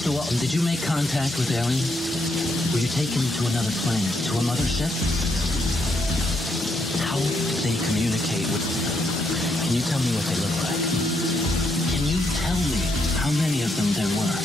Mr. Walton, did you make contact with aliens? Were you taken to another planet, to a mothership? How do they communicate with... Can you tell me what they look like? Can you tell me how many of them there were?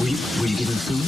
Were you, were you given food?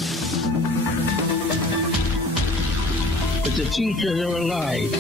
But the teachers are alive.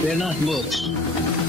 They're not books.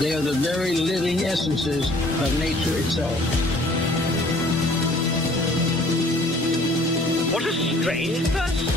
They are the very living essences of nature itself. Strange person.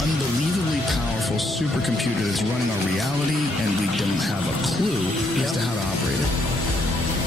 Unbelievably powerful supercomputer that's running our reality, and we don't have a clue as to how to operate it.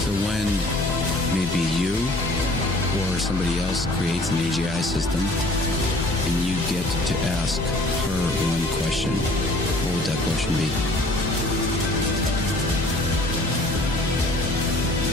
So when maybe you or somebody else creates an AGI system and you get to ask her one question, what would that question be?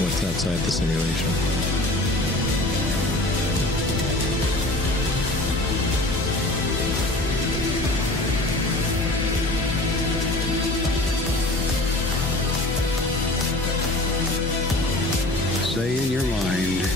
What's outside the simulation? In your mind,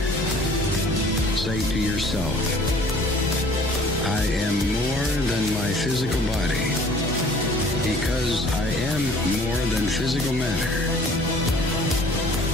say to yourself, I am more than my physical body because I am more than physical matter.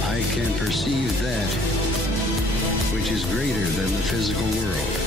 I can perceive that which is greater than the physical world.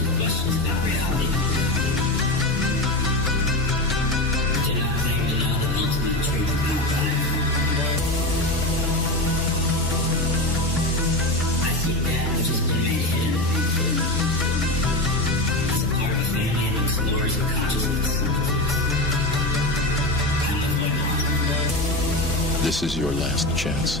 This is your last chance.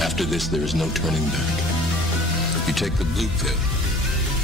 After this, there is no turning back. You take the blue pill.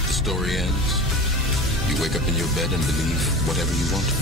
The story ends. You wake up in your bed and believe whatever you want to.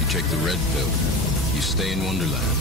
You take the red pill. You stay in Wonderland.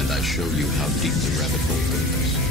And I show you how deep the rabbit hole goes.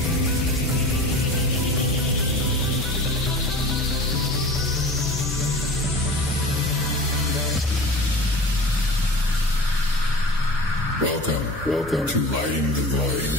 Welcome, to Lighting the Void.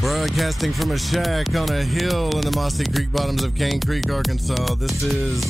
Broadcasting from a shack on a hill in the mossy creek bottoms of Cane Creek, Arkansas. This is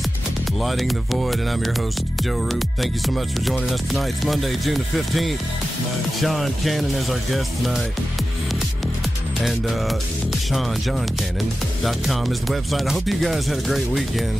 Lighting the Void, and I'm your host, Joe Rupe. Thank you so much for joining us tonight. It's Monday, June the 15th. Sean Cannon is our guest tonight. And uh, Sean, JohnCannon.com is the website. I hope you guys had a great weekend.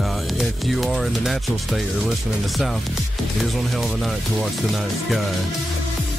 Uh, if you are in the natural state or listening in the south, it is one hell of a night to watch the night sky.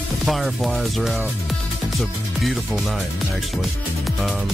The fireflies are out. It's a beautiful night, actually. Um,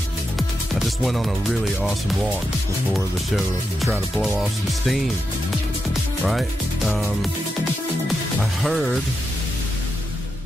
I just went on a really awesome walk before the show to try to blow off some steam. Right? Um, I heard,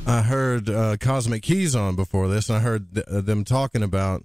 I heard uh, Cosmic Keys on before this, and I heard th- them talking about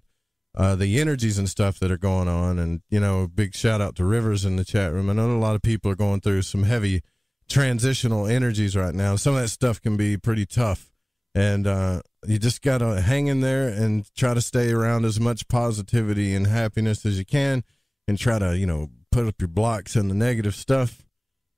uh, the energies and stuff that are going on. And, you know, big shout out to Rivers in the chat room. I know a lot of people are going through some heavy transitional energies right now. Some of that stuff can be pretty tough. And uh, you just got to hang in there and try to stay around as much positivity and happiness as you can and try to, you know, put up your blocks in the negative stuff.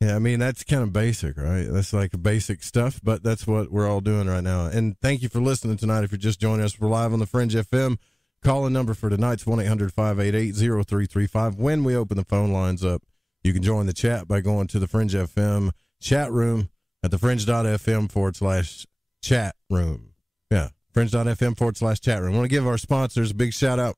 Yeah, I mean, that's kind of basic, right? That's like basic stuff, but that's what we're all doing right now. And thank you for listening tonight. If you're just joining us, we're live on the Fringe FM. Call in number for tonight's 1 800 588 0335. When we open the phone lines up, you can join the chat by going to the Fringe FM chat room at the fringe.fm forward slash chat room. Yeah, fringe.fm forward slash chat room. I want to give our sponsors a big shout out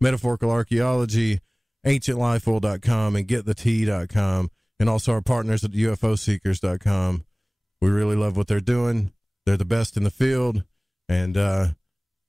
Metaphorical Archaeology, ancientlifeful.com, and getthetea.com, and also our partners at UFOseekers.com. We really love what they're doing. They're the best in the field, and uh,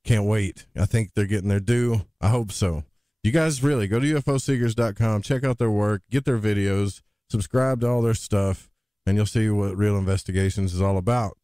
can't wait. I think they're getting their due. I hope so. You guys really go to UFOseekers.com, check out their work, get their videos, subscribe to all their stuff, and you'll see what Real Investigations is all about.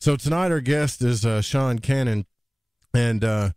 So tonight our guest is uh, Sean Cannon, and uh,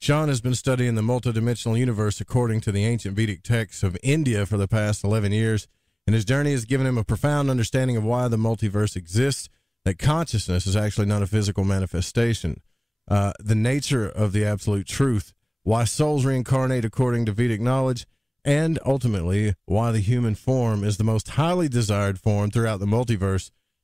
Sean has been studying the multidimensional universe according to the ancient Vedic texts of India for the past 11 years, and his journey has given him a profound understanding of why the multiverse exists, that consciousness is actually not a physical manifestation, uh, the nature of the absolute truth, why souls reincarnate according to Vedic knowledge, and ultimately why the human form is the most highly desired form throughout the multiverse.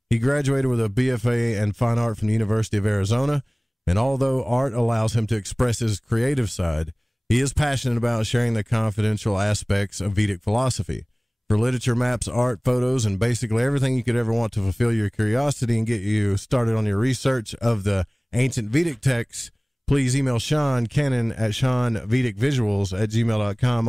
He graduated with a BFA in fine art from the University of Arizona, and although art allows him to express his creative side, he is passionate about sharing the confidential aspects of Vedic philosophy. For literature, maps, art, photos, and basically everything you could ever want to fulfill your curiosity and get you started on your research of the ancient Vedic texts, please email Sean Cannon at SeanVedicVisuals at gmail.com.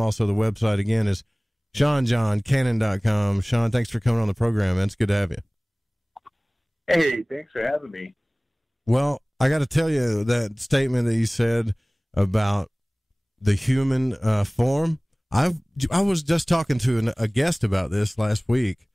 Also, the website again is SeanJohnCannon.com. Sean, thanks for coming on the program, man. It's good to have you. Hey, thanks for having me. Well, I got to tell you that statement that you said about the human uh, form. I I was just talking to an, a guest about this last week.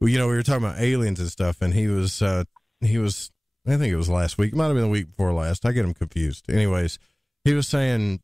You know, we were talking about aliens and stuff, and he was uh, he was I think it was last week. It might have been the week before last. I get him confused. Anyways, he was saying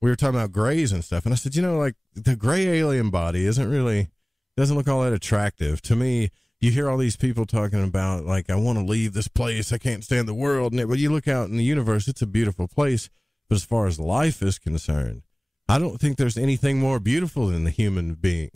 we were talking about grays and stuff, and I said, you know, like the gray alien body isn't really doesn't look all that attractive to me. You hear all these people talking about like I want to leave this place. I can't stand the world, and it, but you look out in the universe, it's a beautiful place. But as far as life is concerned, I don't think there's anything more beautiful than the human being.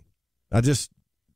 I just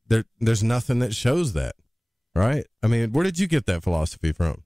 there there's nothing that shows that. Right? I mean, where did you get that philosophy from?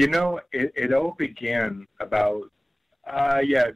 You know, it, it all began about uh yeah,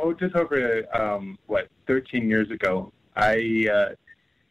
oh just over um what, 13 years ago. I uh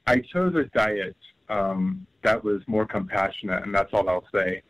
I chose a diet um that was more compassionate and that's all I'll say.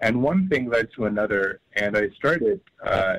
And one thing led to another and I started uh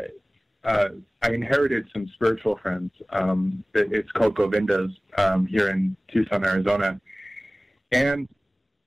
uh, I inherited some spiritual friends. Um, it's called Govindas um, here in Tucson, Arizona. And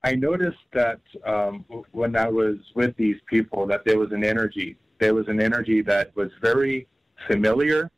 I noticed that um, when I was with these people, that there was an energy. There was an energy that was very familiar,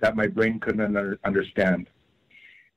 that my brain couldn't under- understand.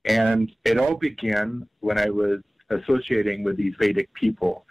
And it all began when I was associating with these Vedic people.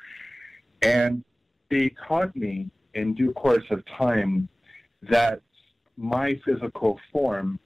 And they taught me in due course of time that my physical form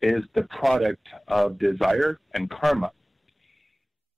is the product of desire and karma.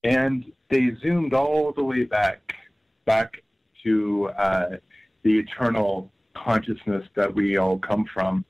And they zoomed all the way back, back to uh, the eternal consciousness that we all come from.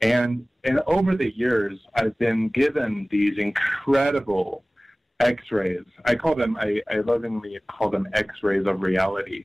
And, and over the years, I've been given these incredible X-rays. I call them, I, I lovingly call them X-rays of reality.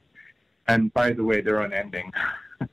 And by the way, they're unending.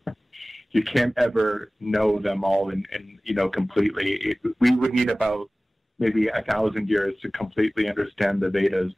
you can't ever know them all and, and you know completely. It, we would need about maybe a thousand years to completely understand the Vedas.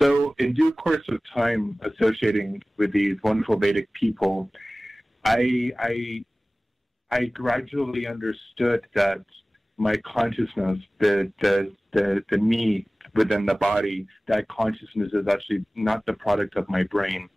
So, in due course of time, associating with these wonderful Vedic people, I I I gradually understood that my consciousness, the the the, the me within the body, that consciousness is actually not the product of my brain,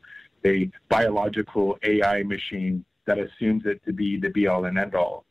a biological AI machine that assumes it to be the be all and end all.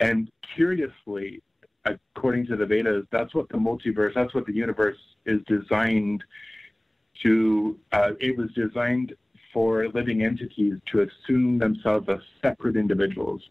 And curiously, according to the Vedas, that's what the multiverse, that's what the universe is designed to, uh, it was designed for living entities to assume themselves as separate individuals.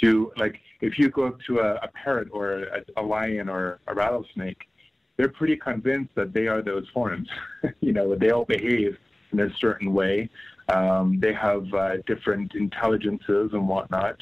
To, like, if you go up to a, a parrot or a, a lion or a rattlesnake, they're pretty convinced that they are those forms. you know, they all behave in a certain way. Um, they have uh, different intelligences and whatnot.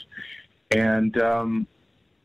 And um,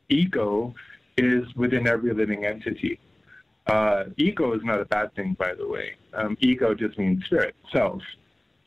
ego is within every living entity. Uh, ego is not a bad thing, by the way. Um, ego just means spirit, self.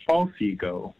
False ego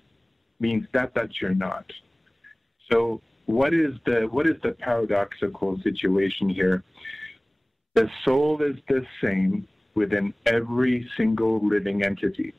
means that that you're not. So what is the what is the paradoxical situation here? The soul is the same within every single living entity.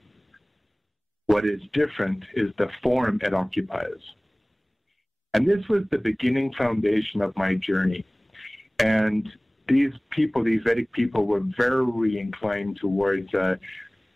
What is different is the form it occupies. And this was the beginning foundation of my journey. And these people, these Vedic people, were very inclined towards uh,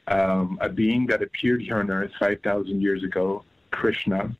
um, a being that appeared here on earth 5,000 years ago, Krishna.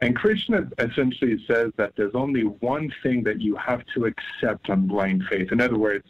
And Krishna essentially says that there's only one thing that you have to accept on blind faith. In other words,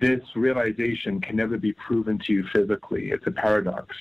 this realization can never be proven to you physically. It's a paradox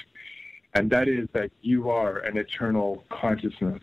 and that is that you are an eternal consciousness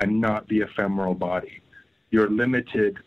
and not the ephemeral body. Your limited,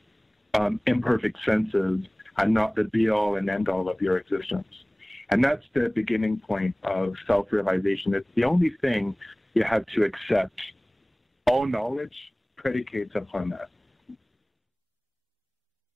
um, imperfect senses are not the be all and end all of your existence. And that's the beginning point of self realization. It's the only thing you have to accept. All knowledge predicates upon that.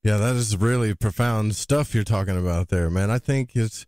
Yeah, that is really profound stuff you're talking about there, man. I think it's,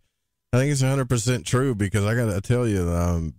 I think it's 100 percent true because I got to tell you, um,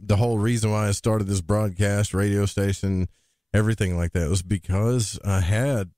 the whole reason why I started this broadcast, radio station, everything like that was because I had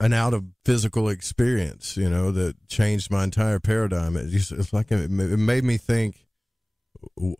an out of physical experience, you know, that changed my entire paradigm. It just, it's like it, made me think,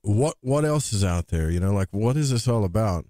what what else is out there? You know, like what is this all about?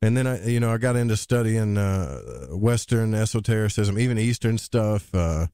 And then I, you know, I got into studying uh, Western esotericism, even Eastern stuff, uh,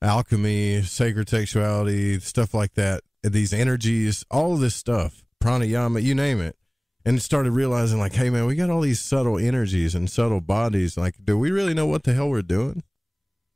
alchemy, sacred sexuality, stuff like that. These energies, all this stuff, pranayama, you name it and started realizing like hey man we got all these subtle energies and subtle bodies. Like do we really know what the hell we're doing?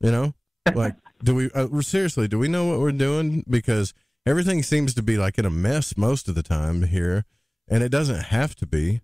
You know? Like do we uh, seriously do we know what we're doing? Because everything seems to be like in a mess most of the time here and it doesn't have to be.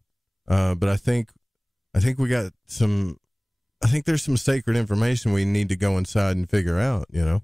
Uh, but i think i think we got some i think there's some sacred information we need to go inside and figure out you know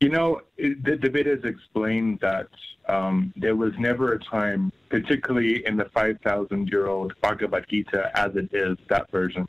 you know, the, Vedas explained that um, there was never a time, particularly in the 5,000 year old Bhagavad Gita as it is, that version.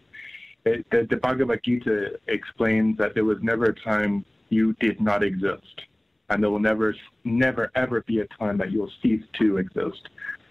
It, the, the Bhagavad Gita explains that there was never a time you did not exist. And there will never, never, ever be a time that you'll cease to exist.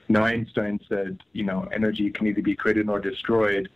Now, Einstein said, you know, energy can either be created or destroyed.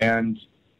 And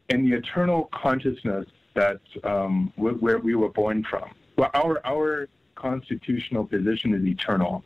in the eternal consciousness that um, where we were born from, well, our our constitutional position is eternal.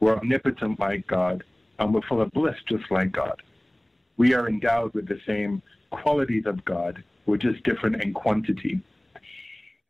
We're omnipotent like God, and we're full of bliss just like God. We are endowed with the same qualities of God, we're just different in quantity.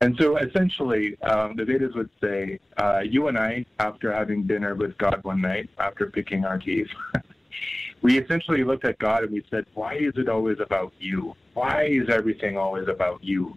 And so essentially, um, the Vedas would say, uh, you and I, after having dinner with God one night, after picking our teeth, we essentially looked at God and we said, why is it always about you? Why is everything always about you?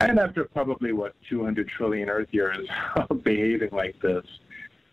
And after probably, what, 200 trillion Earth years of behaving like this,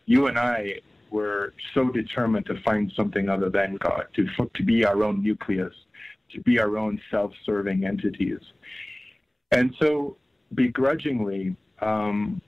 you and I were so determined to find something other than God, to, to be our own nucleus, to be our own self serving entities. And so, begrudgingly, um,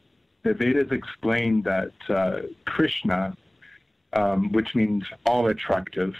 the Vedas explain that uh, Krishna, um, which means all attractive,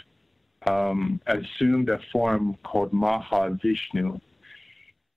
um, assumed a form called Mahavishnu,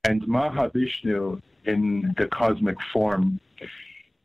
and Mahavishnu, in the cosmic form,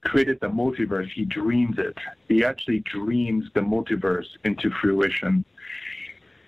created the multiverse. He dreams it. He actually dreams the multiverse into fruition.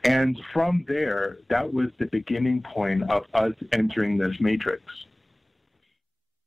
And from there, that was the beginning point of us entering this matrix.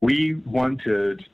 We wanted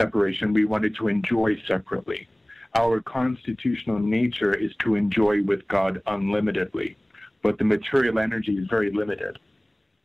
separation. We wanted to enjoy separately. Our constitutional nature is to enjoy with God unlimitedly, but the material energy is very limited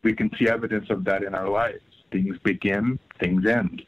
we can see evidence of that in our lives. Things begin, things end.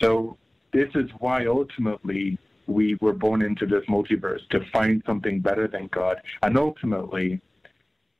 So this is why ultimately we were born into this multiverse to find something better than God. And ultimately,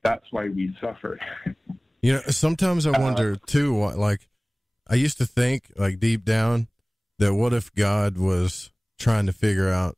that's why we suffer. you know, sometimes I wonder uh, too, what, like, I used to think, like, deep down, that what if God was trying to figure out,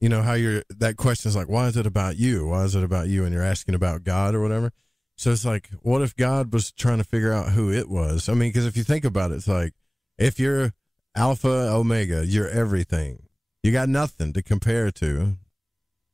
you know, how you're, that question is like, why is it about you? Why is it about you? And you're asking about God or whatever. So it's like, what if God was trying to figure out who it was? I mean, because if you think about it, it's like, if you're Alpha, Omega, you're everything. You got nothing to compare to.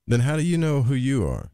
Then how do you know who you are?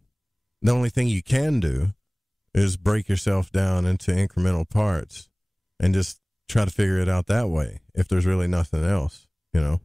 The only thing you can do is break yourself down into incremental parts and just try to figure it out that way if there's really nothing else, you know?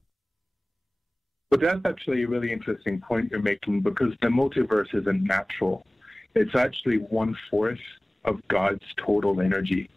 But that's actually a really interesting point you're making because the multiverse isn't natural. It's actually one fourth of God's total energy.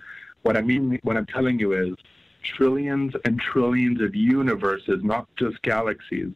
What I mean, what I'm telling you is trillions and trillions of universes, not just galaxies.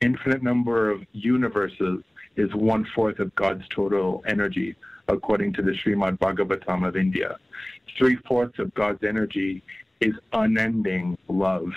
Infinite number of universes is one fourth of God's total energy, according to the Srimad Bhagavatam of India. Three fourths of God's energy is unending love.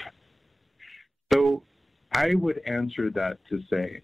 So I would answer that to say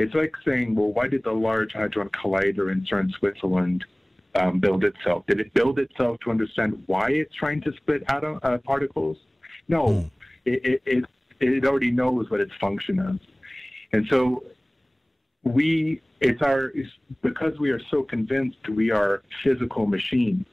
it's like saying, well, why did the Large Hadron Collider in CERN, Switzerland, um, build itself? Did it build itself to understand why it's trying to split atom uh, particles? No, mm. it, it, it already knows what its function is, and so we it's our it's because we are so convinced we are physical machines.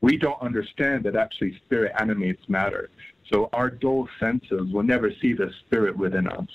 We don't understand that actually spirit animates matter. So our dull senses will never see the spirit within us.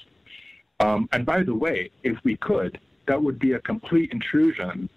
Um, and by the way, if we could, that would be a complete intrusion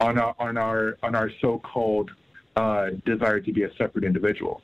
on our on our on our so-called uh, desire to be a separate individual.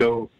So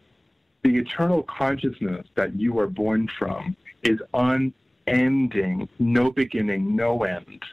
the eternal consciousness that you are born from is unending, no beginning, no end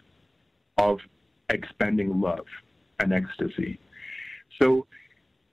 of expending love and ecstasy. So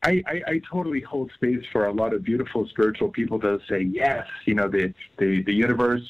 I, I, I, totally hold space for a lot of beautiful spiritual people to say, yes, you know, the, the, the universe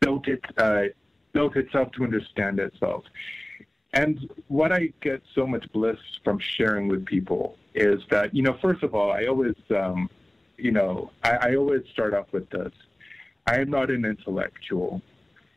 built it uh, built itself to understand itself. And what I get so much bliss from sharing with people is that, you know, first of all, I always, um, you know, I, I always start off with this. I am not an intellectual.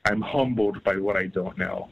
I'm humbled by what I don't know.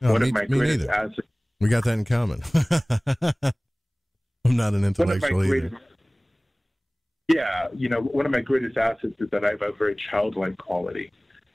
No, One me, of my greatest assets. We got that in common. I'm not an intellectual either. Greatest, yeah, you know, one of my greatest assets is that I have a very childlike quality.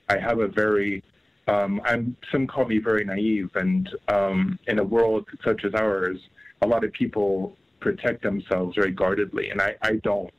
I have a very um, I'm some call me very naive, and um, in a world such as ours, a lot of people protect themselves very guardedly, and I, I don't.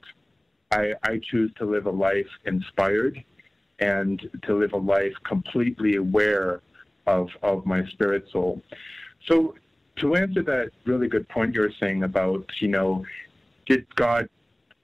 I, I choose to live a life inspired and to live a life completely aware of of my spirit soul. So to answer that really good point you were saying about, you know, did God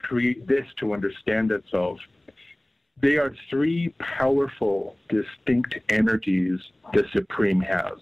create this to understand itself? They are three powerful, distinct energies the Supreme has.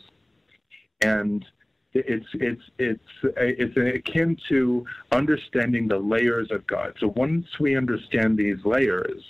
And it's it's it's it's akin to understanding the layers of God. So once we understand these layers,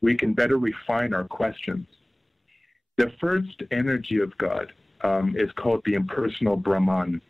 we can better refine our questions. The first energy of God um, is called the impersonal Brahman.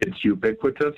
It's ubiquitous,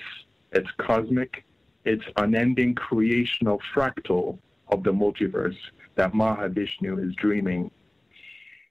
it's cosmic, it's unending creational fractal of the multiverse that Mahavishnu is dreaming.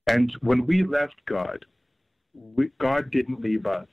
And when we left God, we, God didn't leave us.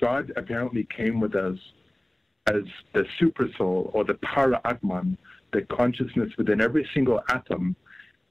God apparently came with us as the supersoul or the para atman, the consciousness within every single atom,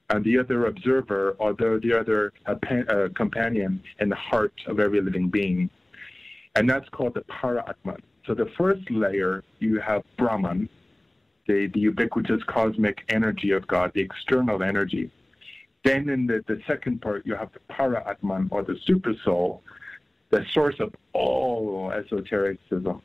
and the other observer or the, the other uh, companion in the heart of every living being. And that's called the para atman. So the first layer, you have Brahman, the, the ubiquitous cosmic energy of God, the external energy. Then in the, the second part, you have the para atman or the super soul, the source of all esotericism.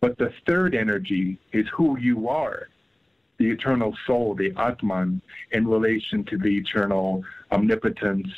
But the third energy is who you are, the eternal soul, the Atman, in relation to the eternal omnipotence,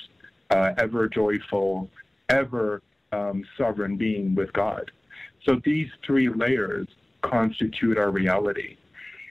uh, ever joyful, ever um, sovereign being with God. So these three layers constitute our reality.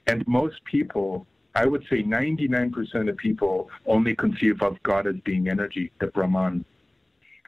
And most people, I would say 99% of people only conceive of God as being energy, the Brahman.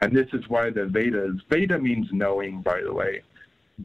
And this is why the Vedas, Veda means knowing, by the way.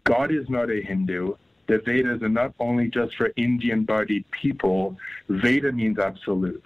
God is not a Hindu. The Vedas are not only just for Indian bodied people, Veda means absolute.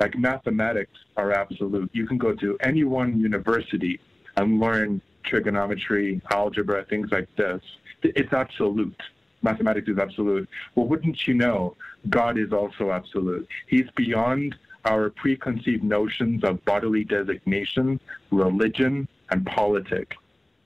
Like mathematics are absolute. You can go to any one university and learn trigonometry, algebra, things like this. It's absolute mathematics is absolute. Well, wouldn't you know, God is also absolute. He's beyond our preconceived notions of bodily designation, religion, and politics.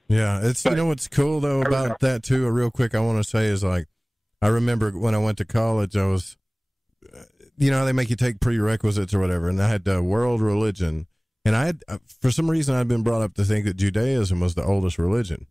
Yeah, it's but, you know what's cool though about that too. Real quick, I want to say is like, I remember when I went to college, I was, uh, you know, they make you take prerequisites or whatever, and I had uh, world religion, and I had uh, for some reason I'd been brought up to think that Judaism was the oldest religion,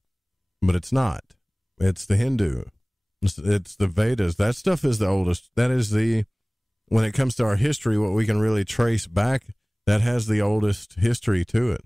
but it's not. It's the Hindu it's, it's the Vedas. That stuff is the oldest. That is the when it comes to our history, what we can really trace back. That has the oldest history to it.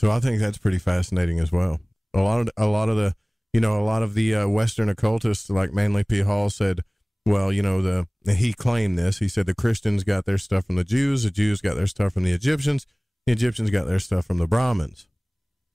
So I think that's pretty fascinating as well. A lot of a lot of the you know a lot of the uh, Western occultists like Manly P. Hall said, well, you know the he claimed this. He said the Christians got their stuff from the Jews, the Jews got their stuff from the Egyptians, the Egyptians got their stuff from the Brahmins,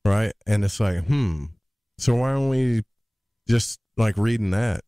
right? And it's like, hmm. So why don't we just like reading that.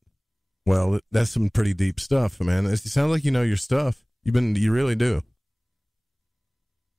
Well, that's some pretty deep stuff, man. It sounds like you know your stuff. You've been, you really do.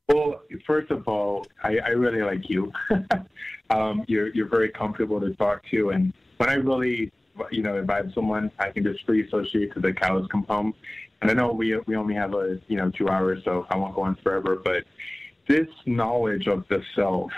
Well, first of all, I, I really like you. um, you're you're very comfortable to talk to, and when I really, you know, invite someone, I can just free associate to the cows come home. And I know we we only have a you know two hours, so I won't go on forever. But this knowledge of the self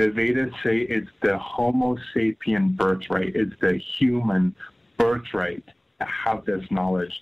the Vedas say it's the Homo sapien birthright, it's the human birthright to have this knowledge.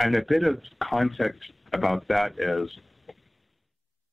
And a bit of context about that is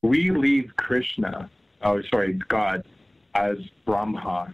we leave Krishna, oh, sorry, God, as Brahma,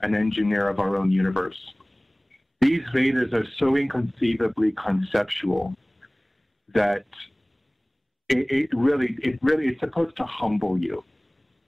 an engineer of our own universe. These Vedas are so inconceivably conceptual that it, it really, it really is supposed to humble you.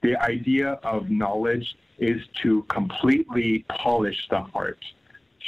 The idea of knowledge is to completely polish the heart,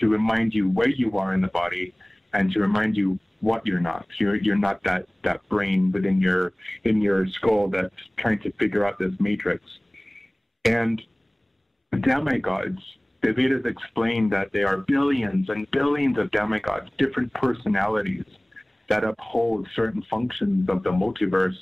to remind you where you are in the body, and to remind you what you're not. You're you're not that that brain within your in your skull that's trying to figure out this matrix. And demigods, the Vedas explain that there are billions and billions of demigods, different personalities that uphold certain functions of the multiverse.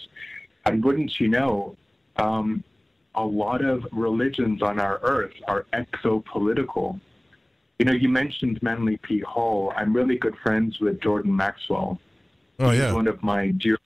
And wouldn't you know, um, a lot of religions on our earth are exopolitical. You know, you mentioned Manly P. Hall. I'm really good friends with Jordan Maxwell. Oh yeah, he's one of my dear.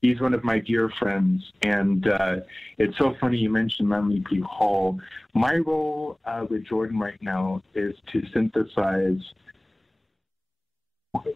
He's one of my dear friends, and uh, it's so funny you mentioned Manly P. Hall. My role uh, with Jordan right now is to synthesize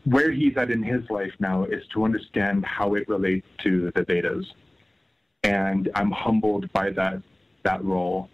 where he's at in his life now is to understand how it relates to the Vedas, and I'm humbled by that that role,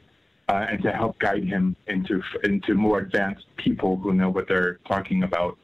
uh, and to help guide him into into more advanced people who know what they're talking about.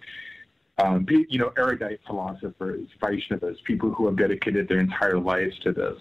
Um, you know, erudite philosophers, Vaishnavas, people who have dedicated their entire lives to this.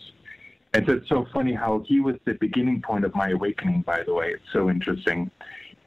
And so it's so funny how he was the beginning point of my awakening, by the way. It's so interesting.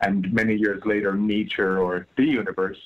And many years later, nature or the universe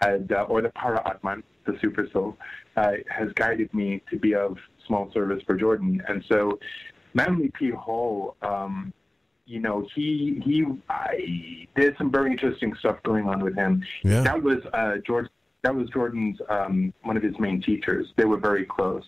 had, uh, or the para atman, the super soul, uh, has guided me to be of small service for Jordan. And so, Manly P. Hall, um, you know, he he I, did some very interesting stuff going on with him. Yeah. That was uh, George. That was Jordan's um, one of his main teachers. They were very close,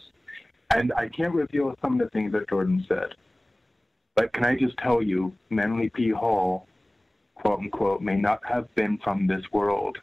and I can't reveal some of the things that Jordan said. But can I just tell you, Manly P. Hall, quote unquote, may not have been from this world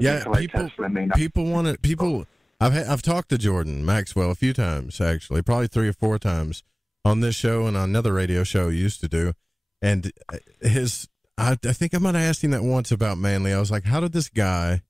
yeah, people, people want to. People, I've ha- I've talked to Jordan Maxwell a few times actually, probably three or four times on this show and on another radio show he used to do, and uh, his. I, I think I might have asked him that once about Manly. I was like, how did this guy,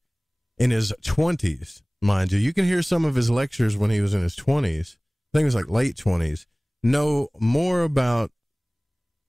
in his twenties, mind you, you can hear some of his lectures when he was in his twenties. I think it was like late twenties. Know more about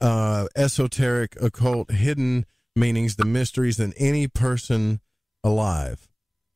uh, esoteric, occult, hidden meanings, the mysteries than any person alive.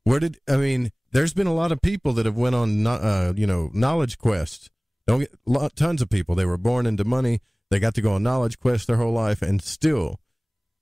Where did I mean? There's been a lot of people that have went on, uh, you know, knowledge quests. Don't get lot, tons of people. They were born into money. They got to go on knowledge quests their whole life, and still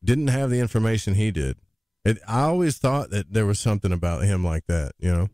didn't have the information he did. It, I always thought that there was something about him like that. You know.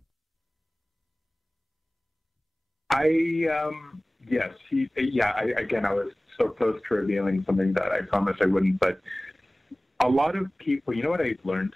I um yes he yeah I, again I was so close to revealing something that I promised I wouldn't but a lot of people you know what I've learned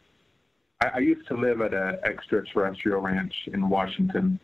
I, I used to live at an extraterrestrial ranch in Washington,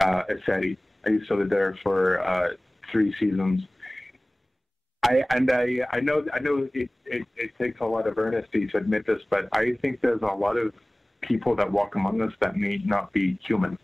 uh, at ECETI. I used to live there for uh, three seasons. I and I I know I know it, it, it takes a lot of earnesty to admit this, but I think there's a lot of people that walk among us that may not be human,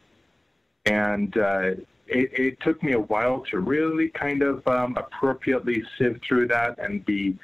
and uh, it, it took me a while to really kind of um, appropriately sift through that and be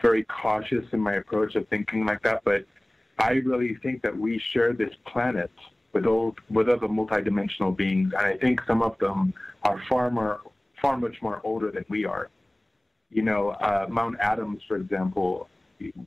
very cautious in my approach of thinking like that. But I really think that we share this planet with all with other multidimensional beings, and I think some of them are far more, far much more older than we are. You know, uh, Mount Adams, for example,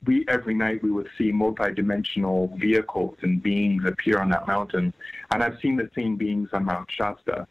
we every night we would see multidimensional vehicles and beings appear on that mountain, and I've seen the same beings on Mount Shasta.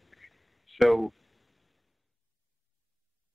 So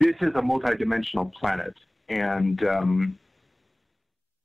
this is a multidimensional planet, and um,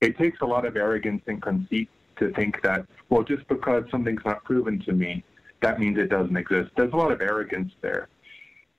it takes a lot of arrogance and conceit to think that, well, just because something's not proven to me, that means it doesn't exist. There's a lot of arrogance there.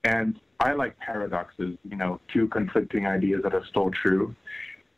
And I like paradoxes, you know, two conflicting ideas that are still true.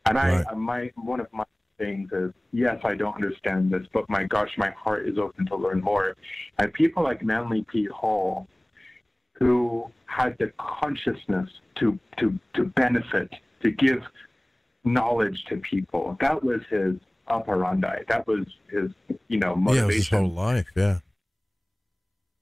And I, my, one of my things is, yes, I don't understand this, but my gosh, my heart is open to learn more. And people like Manly P. Hall, who had the consciousness to, to, to benefit, to give knowledge to people. That was his operandi. That was his, you know, motivation. Yeah, his whole life. Yeah.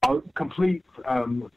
A complete um,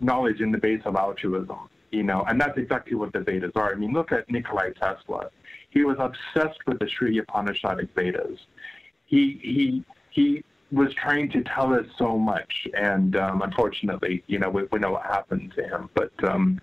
knowledge in the base of altruism, you know, and that's exactly what the Vedas are. I mean, look at Nikolai Tesla. He was obsessed with the Sri Upanishadic Vedas. He he he was trying to tell us so much, and um, unfortunately, you know, we, we know what happened to him. But um,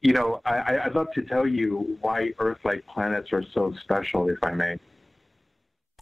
you know, I, I'd love to tell you why Earth-like planets are so special, if I may.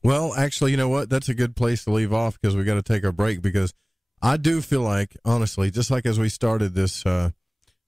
Well, actually, you know what? That's a good place to leave off because we got to take a break. Because I do feel like, honestly, just like as we started this uh,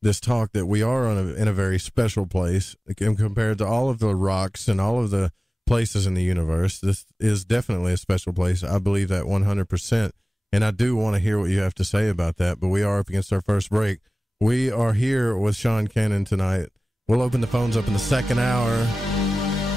this talk, that we are on a, in a very special place compared to all of the rocks and all of the places in the universe. This is definitely a special place. I believe that one hundred percent, and I do want to hear what you have to say about that. But we are up against our first break. We are here with Sean Cannon tonight. We'll open the phones up in the second hour.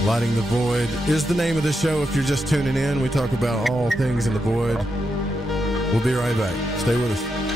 Lighting the Void is the name of the show. If you're just tuning in, we talk about all things in the void. We'll be right back. Stay with us.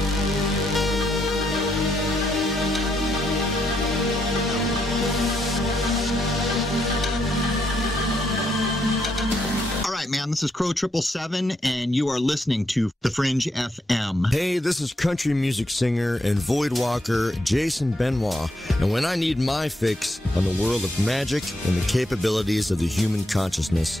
This is Crow Triple Seven, and you are listening to The Fringe FM. Hey, this is country music singer and void walker Jason Benoit, and when I need my fix on the world of magic and the capabilities of the human consciousness,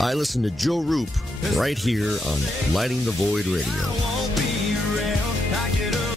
I listen to Joe Rupe right here on Lighting the Void Radio.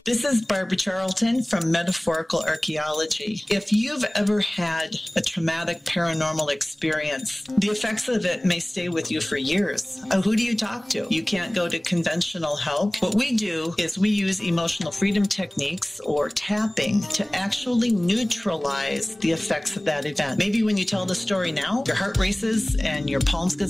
This is Barbara Charlton from Metaphorical Archaeology. If you've ever had a traumatic paranormal experience, the effects of it may stay with you for years. Uh, who do you talk to? You can't go to conventional help. What we do is we use emotional freedom techniques or tapping to actually neutralize the effects of that event. Maybe when you tell the story now, your heart races and your palms get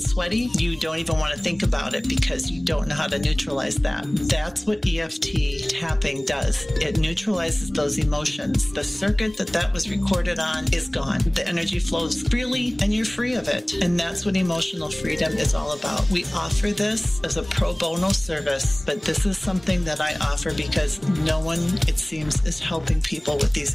sweaty. You don't even want to think about it because you don't know how to neutralize that. That's what EFT tapping does. It neutralizes those emotions. The circuit that that was recorded on is gone. The energy flows freely and you're free of it. And that's what emotional freedom is all about. We offer this as a pro bono service, but this is something that I offer because no one, it seems, is helping people with these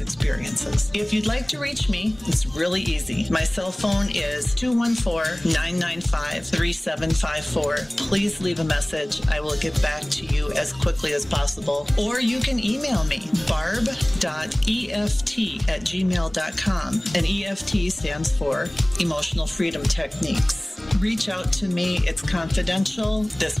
experiences. If you'd like to reach me, it's really easy. My cell phone is 214 995 3754. Please leave a message. I will get back to you as quickly as possible. Or you can email me, barb.eft at gmail.com. And EFT stands for Emotional Freedom Techniques. Reach out to me. It's confidential. This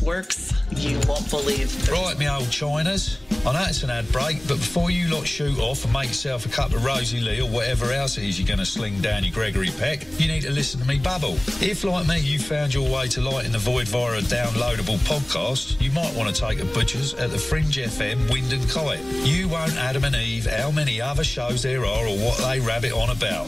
works. You won't believe. Right, me old Chinas. I know it's an ad break, but before you lot shoot off and make yourself a cup of Rosie Lee or whatever else it is you're going to sling down your Gregory Peck, you need to listen to me bubble. If, like me, you found your way to Lighting the Void via a downloadable podcast, you might want to take a butcher's at the Fringe FM Wind and Kite. You won't Adam and Eve how many other shows there are or what they rabbit on about.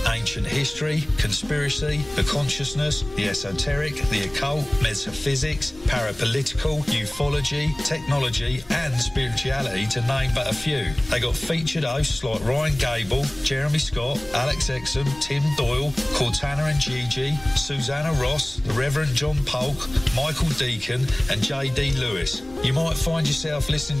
Ancient history, conspiracy, the consciousness, the esoteric, the occult, metaphysics, parapolitical, ufology, technology, and spirituality, to name but a few. They got featured hosts like Ryan Gable, Jeremy Scott, Alex Exum, Tim Doyle, Cortana and Gigi, Susanna Ross, the Reverend John Polk, Michael Deacon, and J.D. Lewis. You might find yourself listening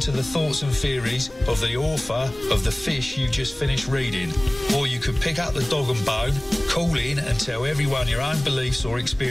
to the thoughts and theories of the author of The Fish you just finished reading. Or you could pick up the dog and bone, call in and tell everyone your own beliefs or experiences.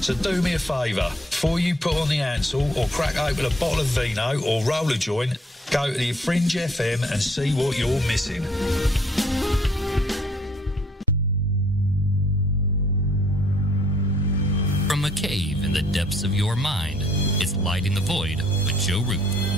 So do me a favour, before you put on the Ansel or crack open a bottle of vino or roll a joint, go to the Fringe FM and see what you're missing. From a cave in the depths of your mind, it's Lighting the Void with Joe Rupe.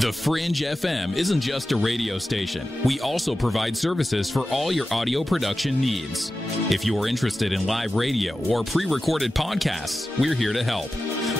The Fringe FM isn't just a radio station. We also provide services for all your audio production needs. If you are interested in live radio or pre recorded podcasts, we're here to help.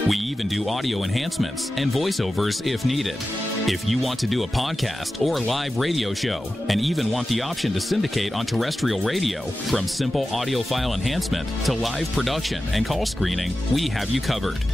We even do audio enhancements and voiceovers if needed. If you want to do a podcast or live radio show and even want the option to syndicate on terrestrial radio, from simple audio file enhancement to live production and call screening, we have you covered.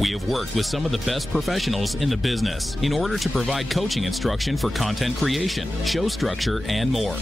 We have worked with some of the best professionals in the business in order to provide coaching instruction for content creation, show structure, and more.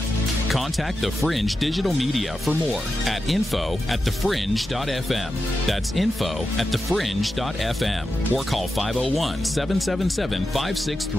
Contact The Fringe Digital Media for more at info at thefringe.fm. That's info at thefringe.fm or call 501 777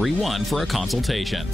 5631 for a consultation.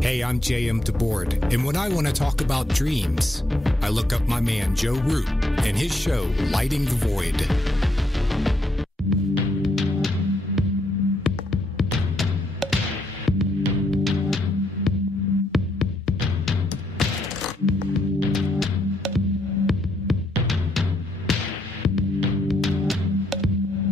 Hey, I'm J.M. DeBord, and when I want to talk about dreams, I look up my man Joe Rupe and his show, Lighting the Void.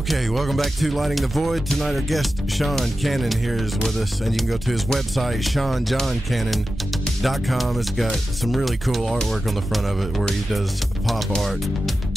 Okay, welcome back to Lighting the Void. Tonight, our guest, Sean Cannon, here is with us, and you can go to his website, SeanJohnCannon.com. It's got some really cool artwork on the front of it where he does pop art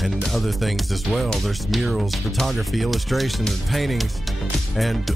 and other things as well. There's murals, photography, illustrations, and paintings. And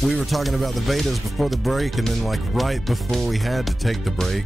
we were talking about the Vedas before the break, and then, like, right before we had to take the break,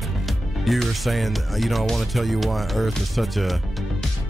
you were saying, you know, I want to tell you why Earth is such a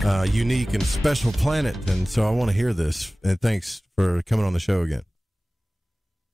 uh, unique and special planet. And so I want to hear this. And thanks for coming on the show again.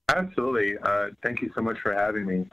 Absolutely. Uh, thank you so much for having me.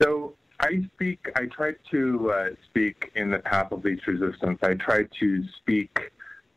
So I speak, I try to uh, speak in the path of least resistance. I try to speak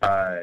uh,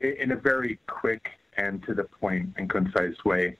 in a very quick and to the point and concise way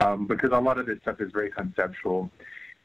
um, because a lot of this stuff is very conceptual.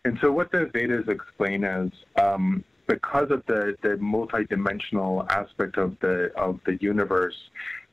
And so what the Vedas explain is um, because of the, the multidimensional aspect of the of the universe,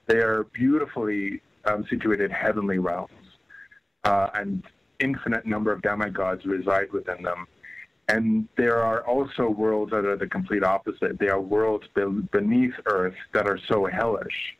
they are beautifully um, situated heavenly realms, uh, and infinite number of demigods reside within them. And there are also worlds that are the complete opposite. They are worlds beneath Earth that are so hellish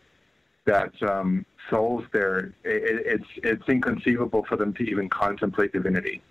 that um, souls there, it, it's it's inconceivable for them to even contemplate divinity.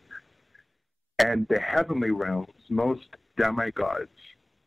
And the heavenly realms, most demigods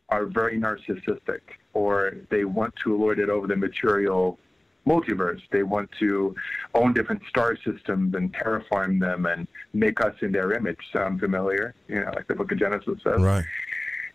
are very narcissistic or they want to lord it over the material multiverse. They want to own different star systems and terraform them and make us in their image. Sound familiar? You know, like the book of Genesis says. Right.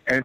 And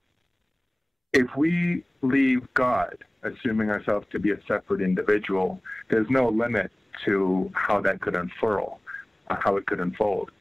if we leave God, assuming ourselves to be a separate individual, there's no limit to how that could unfurl, uh, how it could unfold.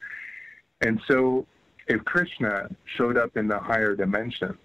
And so if Krishna showed up in the higher dimensions,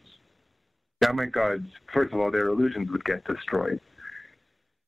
demigods, first of all, their illusions would get destroyed.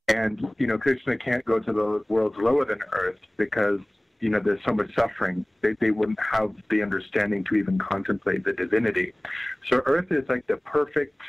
And, you know, Krishna can't go to the worlds lower than Earth because, you know, there's so much suffering. They, they wouldn't have the understanding to even contemplate the divinity. So Earth is like the perfect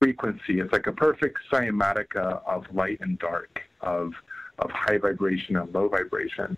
frequency. It's like a perfect cymatica of light and dark, of, of high vibration and low vibration.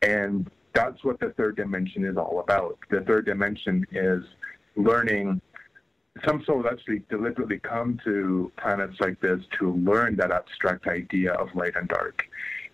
And that's what the third dimension is all about. The third dimension is learning. Some souls actually deliberately come to planets like this to learn that abstract idea of light and dark.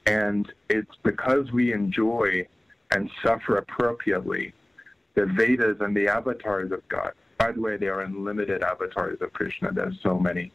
And it's because we enjoy and suffer appropriately the Vedas and the avatars of God. By the way, they are unlimited avatars of Krishna. There's so many.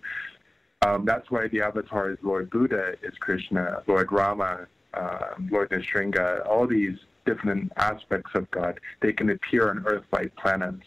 Um, that's why the avatars, Lord Buddha is Krishna, Lord Rama, uh, Lord Nrsimha, all these different aspects of God. They can appear on Earth-like planets.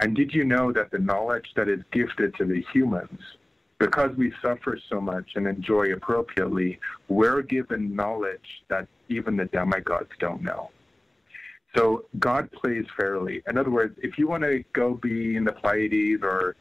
And did you know that the knowledge that is gifted to the humans, because we suffer so much and enjoy appropriately, we're given knowledge that even the demigods don't know. So God plays fairly. In other words, if you want to go be in the Pleiades or,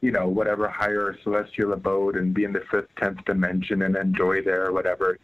you know, whatever higher celestial abode and be in the fifth, tenth dimension and enjoy there whatever,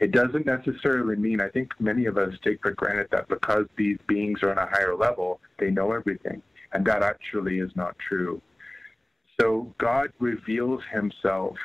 it doesn't necessarily mean, I think many of us take for granted that because these beings are on a higher level, they know everything. And that actually is not true. So God reveals himself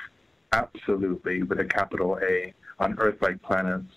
absolutely with a capital A on Earth like planets.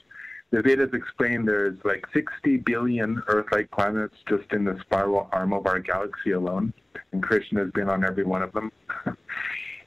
The Vedas explain there's like 60 billion Earth like planets just in the spiral arm of our galaxy alone, and Krishna has been on every one of them.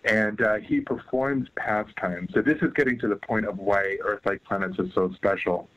and uh, he performs pastimes. So this is getting to the point of why Earth-like planets are so special.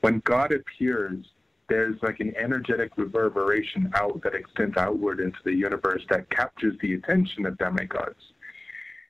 When God appears, there's like an energetic reverberation out that extends outward into the universe that captures the attention of demigods.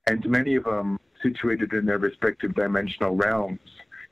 And many of them, situated in their respective dimensional realms,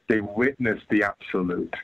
they witness the absolute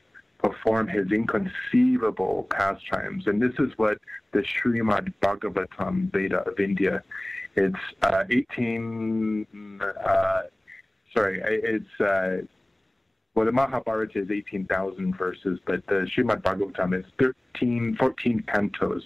perform his inconceivable pastimes. And this is what the Srimad Bhagavatam Veda of India it's uh, 18, uh, sorry, it's, uh, well, the Mahabharata is 18,000 verses, but the Srimad Bhagavatam is 13, 14 cantos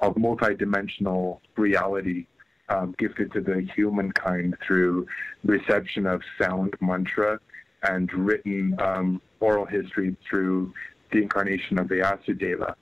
of multidimensional reality um, gifted to the humankind through reception of sound mantra and written um, oral history through the incarnation of the Vyasadeva.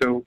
So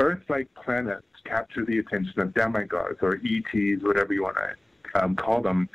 Earth-like planets capture the attention of demigods or ETs, whatever you want to um, call them.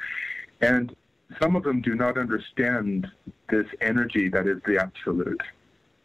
And some of them do not understand this energy that is the absolute.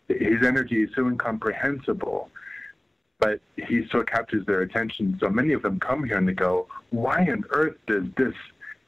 His energy is so incomprehensible, but he still captures their attention. So many of them come here and they go, why on earth does this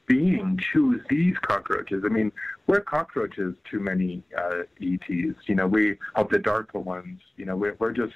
being choose these cockroaches? I mean, we're cockroaches to many uh, ETs. You know, we of the darker ones. You know, we're, we're just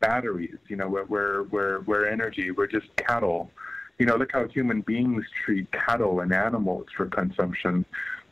batteries. You know, we're, we're we're energy. We're just cattle. You know, look how human beings treat cattle and animals for consumption.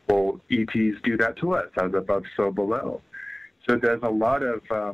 Well, ETs do that to us, as above, so below. So there's a lot of uh,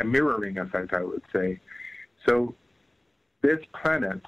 a mirroring effect, I would say. So this planet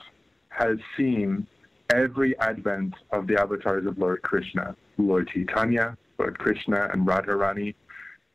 has seen every advent of the avatars of Lord Krishna, Lord Chaitanya, Lord Krishna, and Radharani,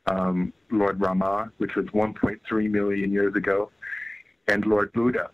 um, Lord Rama, which was 1.3 million years ago, and Lord Buddha.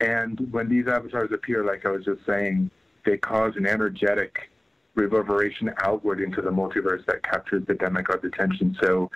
And when these avatars appear, like I was just saying, they cause an energetic reverberation outward into the multiverse that captures the demigod's attention. So,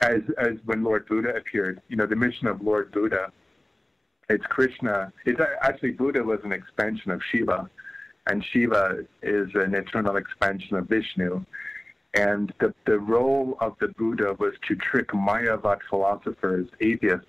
as as when Lord Buddha appeared, you know, the mission of Lord Buddha, it's Krishna. It's actually Buddha was an expansion of Shiva, and Shiva is an eternal expansion of Vishnu. And the, the role of the Buddha was to trick Mayavad philosophers, atheists,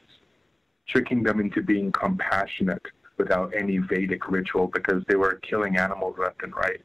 tricking them into being compassionate without any Vedic ritual because they were killing animals left and right.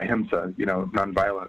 Ahimsa, you know, nonviolence.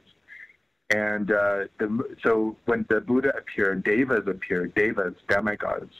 And uh, the, so when the Buddha appeared, devas appeared, devas, demigods.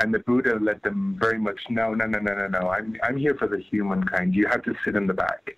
And the Buddha let them very much know, no, no, no, no, no. I'm I'm here for the humankind. You have to sit in the back.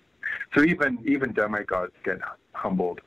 So even even demigods get humbled.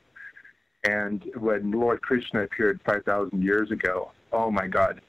And when Lord Krishna appeared 5,000 years ago, oh my God,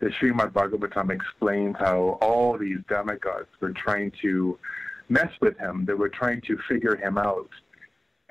the Srimad Bhagavatam explains how all these demigods were trying to mess with him. They were trying to figure him out.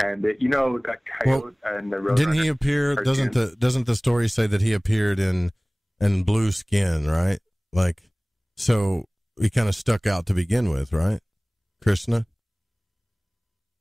And uh, you know that coyote well, and the didn't he appear? Doesn't the doesn't the story say that he appeared in in blue skin, right? Like, so he kind of stuck out to begin with, right? Krishna.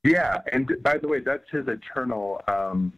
Yeah, and by the way, that's his eternal. Um,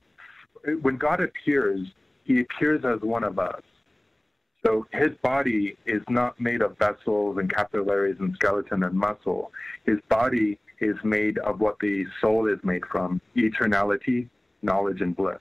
when God appears, He appears as one of us. So his body is not made of vessels and capillaries and skeleton and muscle. His body is made of what the soul is made from eternality, knowledge, and bliss.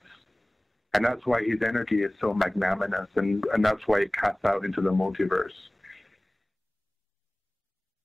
And that's why his energy is so magnanimous, and, and that's why it casts out into the multiverse.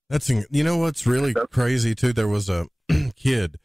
That's you know what's really crazy too. There was a kid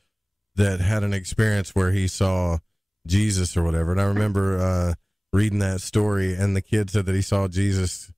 that had an experience where he saw Jesus or whatever, and I remember uh, reading that story, and the kid said that he saw Jesus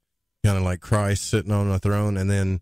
kind of like Christ sitting on a throne, and then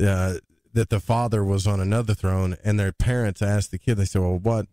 uh, that the Father was on another throne, and their parents asked the kid, they said, "Well, what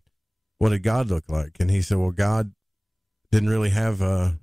what did God look like?" And he said, "Well, God didn't really have a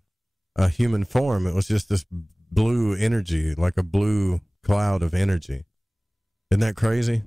a human form. It was just this blue energy, like a blue cloud of energy." Isn't that crazy?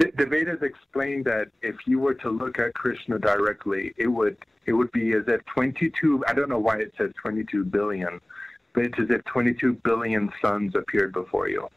The, Vedas explain that if you were to look at Krishna directly, it would it would be as if 22, I don't know why it says 22 billion, but it's as if 22 billion suns appeared before you.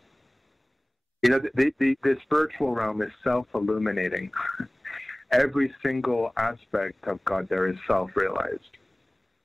You know, the, the, the spiritual realm is self illuminating. Every single aspect of God there is self realized.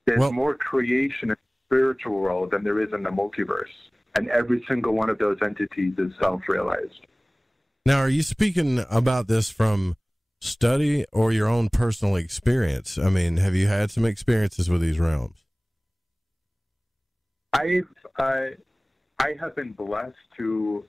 There's well, more creation in the spiritual world than there is in the multiverse. And every single one of those entities is self realized. Now, are you speaking about this from study or your own personal experience? I mean, have you had some experiences with these realms? I've uh, I have been blessed to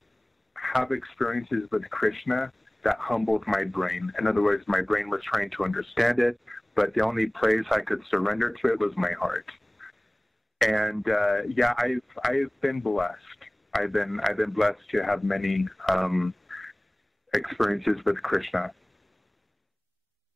have experiences with Krishna that humbled my brain. In other words, my brain was trying to understand it, but the only place I could surrender to it was my heart. And uh, yeah, I've I've been blessed. I've been I've been blessed to have many um, experiences with Krishna.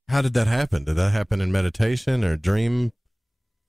How did that happen? Did that happen in meditation or dream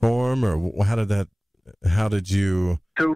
form, or how did that? How did you? So,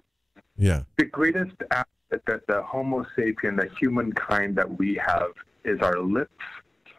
yeah, the greatest asset that the Homo sapien, the humankind that we have, is our lips,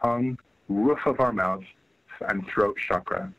tongue, roof of our mouth, and throat chakra.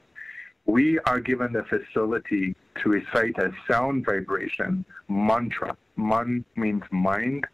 We are given the facility to recite a sound vibration mantra. Man means mind,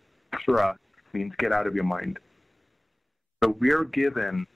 tra means get out of your mind. So we're given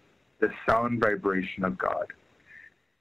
the sound vibration of God.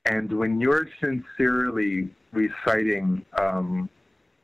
And when you're sincerely reciting um,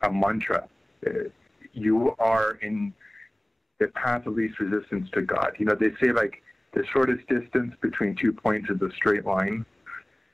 a mantra, uh, you are in the path of least resistance to God. You know, they say like the shortest distance between two points is a straight line.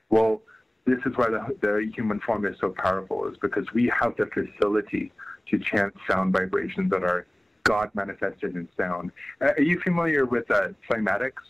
Well, this is why the, the human form is so powerful, is because we have the facility to chant sound vibrations that are God manifested in sound. Uh, are you familiar with uh, cymatics?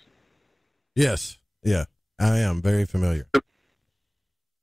Yes. Yeah, I am very familiar.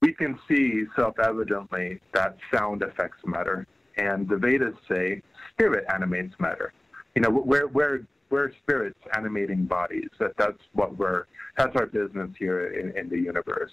We can see self-evidently that sound affects matter, and the Vedas say spirit animates matter. You know, we're we're we're spirits animating bodies. That that's what we're that's our business here in, in the universe,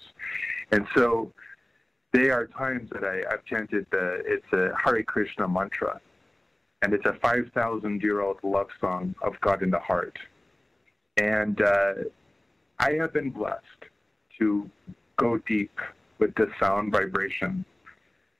and so there are times that I, I've chanted the it's a Hare Krishna mantra, and it's a 5,000 year old love song of God in the heart. And uh, I have been blessed to go deep with the sound vibration.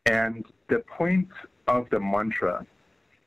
And the point of the mantra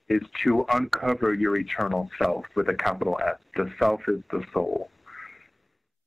is to uncover your eternal self with a capital S. The self is the soul.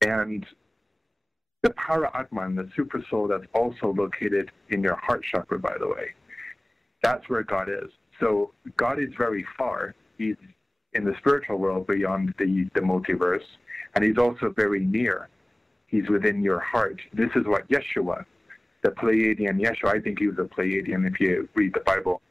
And the Para-Atman, the super soul that's also located in your heart chakra, by the way, that's where God is. So God is very far. He's in the spiritual world beyond the, the multiverse, and he's also very near. He's within your heart. This is what Yeshua, the Pleiadian Yeshua, I think he was a Pleiadian if you read the Bible.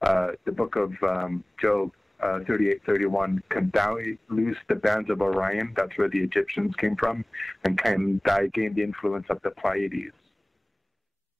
Uh, the book of um, Job, uh, 38, 31, can thou loose the bands of Orion? That's where the Egyptians came from. And can thou gain the influence of the Pleiades?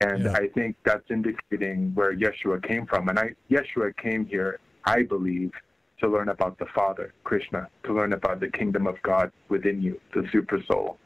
And yeah. I think that's indicating where Yeshua came from. And I, Yeshua came here, I believe, to learn about the Father, Krishna, to learn about the kingdom of God within you, the super soul.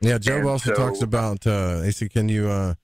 Yeah, Job and also so, talks about, uh, he said, can you, uh,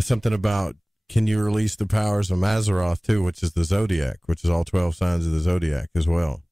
something about, can you release the powers of Mazzaroth too, which is the zodiac, which is all 12 signs of the zodiac as well.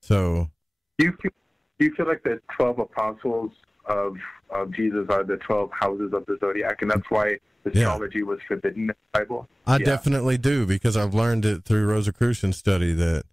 So. Do you feel, do you feel like the 12 apostles of, of Jesus are the 12 houses of the zodiac, and that's why astrology yeah. was forbidden in the Bible? I yeah. definitely do because I've learned it through Rosicrucian study that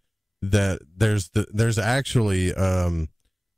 that there's the, there's actually um,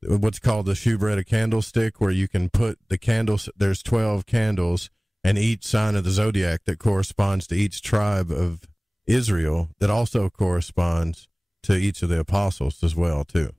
what's called the shewbread candlestick where you can put the candles. There's twelve candles, and each sign of the zodiac that corresponds to each tribe of Israel that also corresponds to each of the apostles as well too.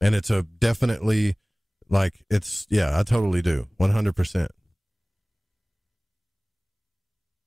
And it's a definitely like it's yeah, I totally do. 100%.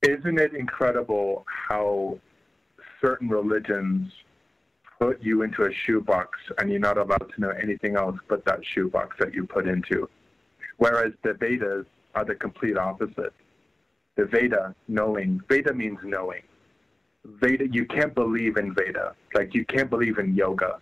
Isn't it incredible how certain religions put you into a shoebox and you're not allowed to know anything else but that shoebox that you put into? Whereas the Vedas are the complete opposite. The Veda, knowing, Veda means knowing. Veda, you can't believe in Veda. Like you can't believe in yoga.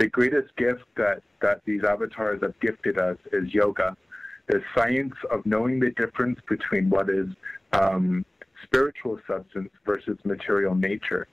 The greatest gift that, that these avatars have gifted us is yoga. The science of knowing the difference between what is um, spiritual substance versus material nature.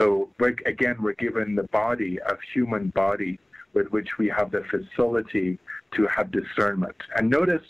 So again, we're given the body of human body with which we have the facility to have discernment. And notice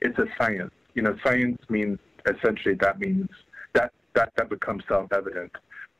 it's a science. You know, science means essentially that means that that, that becomes self-evident.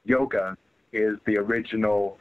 Yoga is the original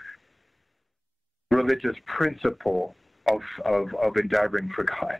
religious principle of, of, of endeavoring for God.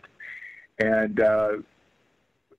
And uh,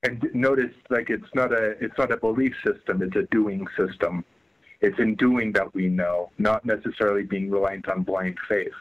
and notice like it's not a it's not a belief system it's a doing system. It's in doing that we know not necessarily being reliant on blind faith.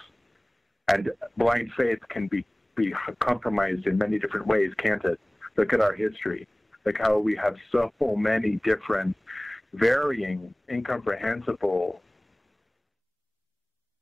And blind faith can be be compromised in many different ways can't it? Look at our history. Like how we have so many different varying incomprehensible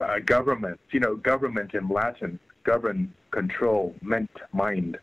uh, governments you know government in latin govern control meant mind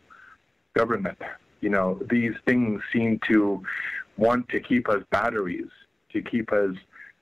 government you know, these things seem to want to keep us batteries, to keep us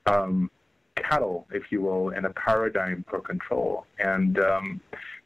um, cattle, if you will, in a paradigm for control. And um,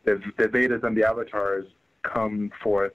the, the Vedas and the avatars come forth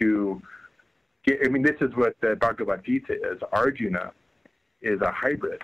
to get, I mean, this is what the Bhagavad Gita is. Arjuna is a hybrid.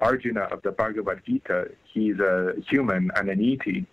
Arjuna of the Bhagavad Gita, he's a human and an ET.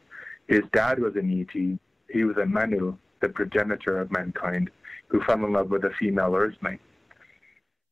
His dad was an ET. He was a Manu, the progenitor of mankind who fell in love with a female Earthling.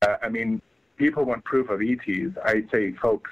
Uh, I mean, people want proof of ETs. I say, folks,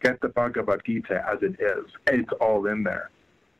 get the Bhagavad Gita as it is. It's all in there.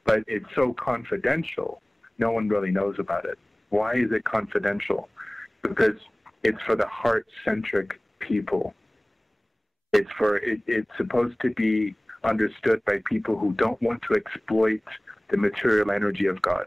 But it's so confidential, no one really knows about it. Why is it confidential? Because it's for the heart-centric people. It's for it, it's supposed to be understood by people who don't want to exploit the material energy of God.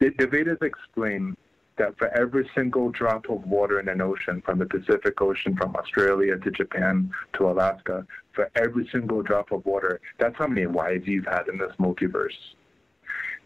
The, the Vedas explain that for every single drop of water in an ocean, from the Pacific Ocean, from Australia to Japan to Alaska, for every single drop of water, that's how many wives you've had in this multiverse.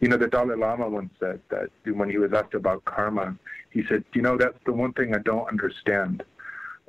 You know, the Dalai Lama once said that when he was asked about karma, he said, You know, that's the one thing I don't understand.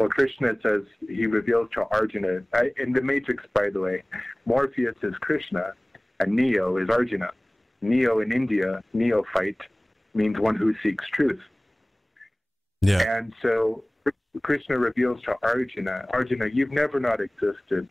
Well, Krishna says he reveals to Arjuna, I, in the Matrix, by the way, Morpheus is Krishna and Neo is Arjuna. Neo in India, neophyte, means one who seeks truth. Yeah. And so Krishna reveals to Arjuna, Arjuna, you've never not existed.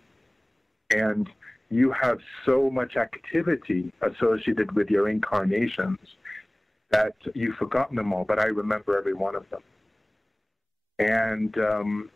And you have so much activity associated with your incarnations that you've forgotten them all, but I remember every one of them. And um,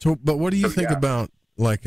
so, but what do you so, think yeah. about like,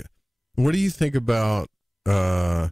what do you think about, uh,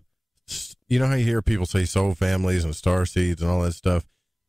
you know how you hear people say soul families and star seeds and all that stuff?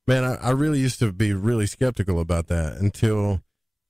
Man, I, I really used to be really skeptical about that until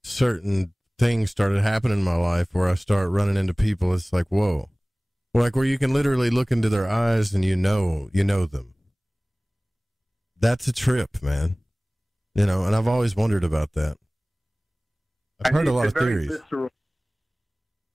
certain things started happening in my life where I start running into people. It's like, whoa, like where you can literally look into their eyes and you know, you know them. That's a trip, man. You know, and I've always wondered about that. I've I heard a lot it's of theories. Visceral,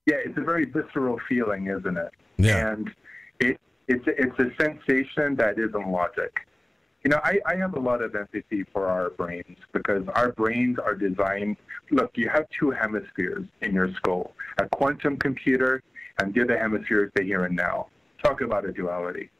yeah, it's a very visceral feeling, isn't it? Yeah. And it, it's it's a sensation that isn't logic. You know, I, I have a lot of empathy for our brains because our brains are designed. Look, you have two hemispheres in your skull: a quantum computer, and the other hemisphere is the here and now. Talk about a duality.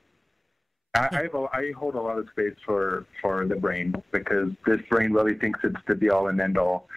I, I, have a, I hold a lot of space for, for the brain because this brain really thinks it's the be all and end all.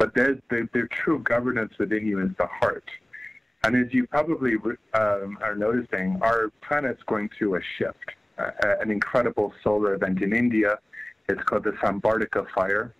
But their, the, the true governance within you is the heart. And as you probably um, are noticing, our planet's going through a shift, uh, an incredible solar event in India. It's called the Sambartika fire.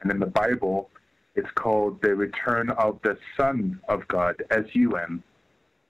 And in the Bible, it's called the return of the Son of God, S-U-N,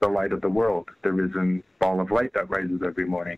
the light of the world, the risen ball of light that rises every morning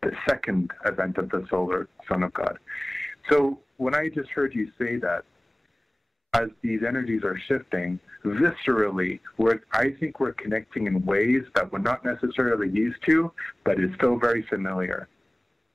the second event of the solar Son of God. So when I just heard you say that, as these energies are shifting, viscerally, we're, I think we're connecting in ways that we're not necessarily used to, but is still very familiar.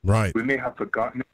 Right. We may have forgotten, it,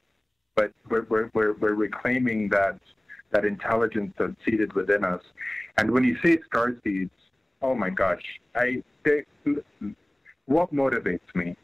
but we're, we're, we're, we're reclaiming that that intelligence that's seated within us. And when you say star seeds, oh my gosh, I they, what motivates me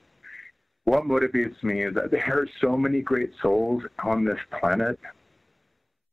what motivates me is that there are so many great souls on this planet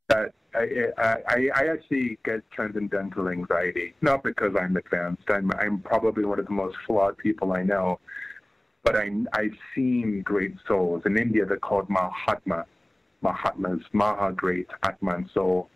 that I, I, I actually get transcendental anxiety. Not because I'm advanced. I'm, I'm probably one of the most flawed people I know. But I, I've seen great souls. In India, they're called Mahatma. Mahatmas, Maha, great, Atman, soul.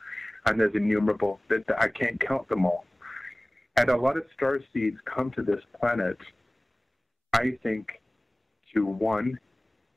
And there's innumerable. That I can't count them all. And a lot of star seeds come to this planet, I think, to one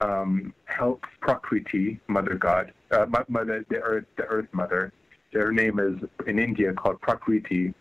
um, help Prakriti, Mother God, uh, Mother the Earth, the Earth Mother. Their name is in India called Prakriti.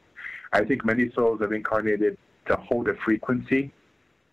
I think many souls have incarnated to hold a frequency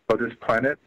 for this planet.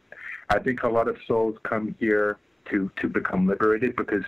I think a lot of souls come here to to become liberated because,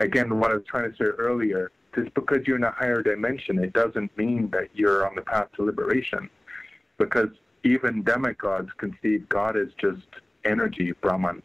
again, what I was trying to say earlier, just because you're in a higher dimension, it doesn't mean that you're on the path to liberation, because even demigods conceive God as just energy, Brahman.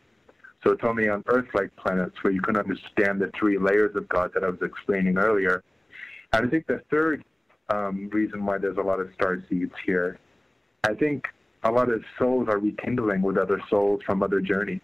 So it's only on Earth-like planets where you can understand the three layers of God that I was explaining earlier. And I think the third um, reason why there's a lot of star seeds here, I think a lot of souls are rekindling with other souls from other journeys.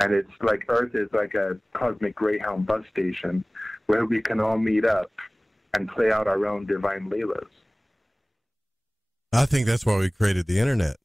And it's like Earth is like a cosmic Greyhound bus station where we can all meet up and play out our own divine leelas. I think that's why we created the internet.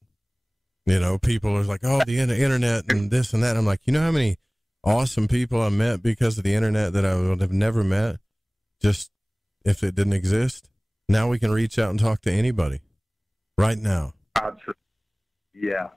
You know, people are like, oh, the internet and this and that. I'm like, you know how many awesome people I met because of the internet that I would have never met just if it didn't exist? Now we can reach out and talk to anybody right now. Absolutely. Yeah.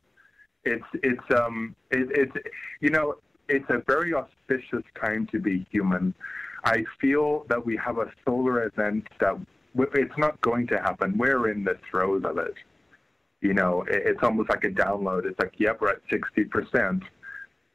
It's, it's, um, it, it's, you know, it's a very auspicious time to be human. I feel that we have a solar event that it's not going to happen. We're in the throes of it you know, it, it's almost like a download. It's like, yep, we're at 60%.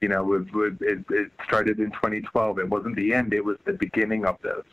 You know, it, it, it started in 2012. It wasn't the end. It was the beginning of this,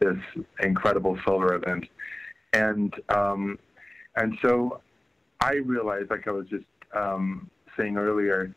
this incredible solar event. And, um, and so I realized, like I was just um, saying earlier,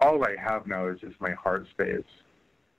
all I have now is just my heart space.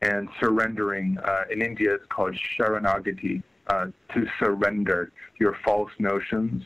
and surrendering. Uh, in India, it's called Sharanagati, uh, to surrender your false notions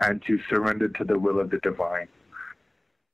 and to surrender to the will of the divine.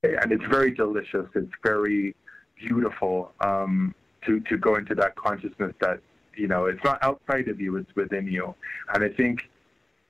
And it's very delicious. It's very beautiful um, to to go into that consciousness that you know it's not outside of you; it's within you. And I think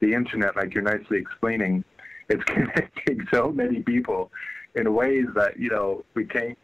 the internet, like you're nicely explaining, it's connecting so many people in ways that you know we can't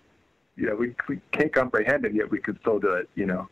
you know we, we can't comprehend and yet we can still do it you know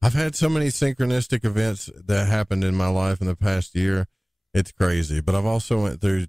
i've had so many synchronistic events that happened in my life in the past year it's crazy. But i've also went through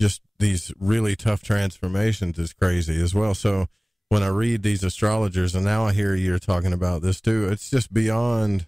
just these really tough transformations is crazy as well. So when i read these astrologers and now i hear you're talking about this too it's just beyond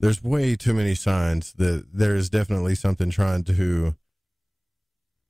there's way too many signs that there is definitely something trying to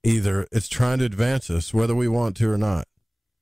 either it's trying to advance us whether we want to or not.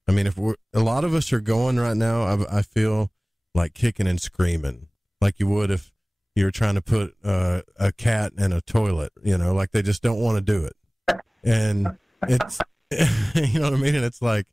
I mean if we're a lot of us are going right now i, I feel like kicking and screaming like you would if you were trying to put uh, a cat in a toilet you know like they just don't want to do it. And it's you know what i mean? And it's like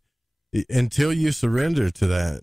until you surrender to that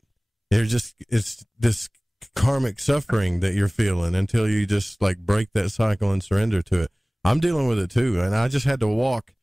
you're just it's this karmic suffering that you're feeling until you just like break that cycle and surrender to it. I'm dealing with it too and i just had to walk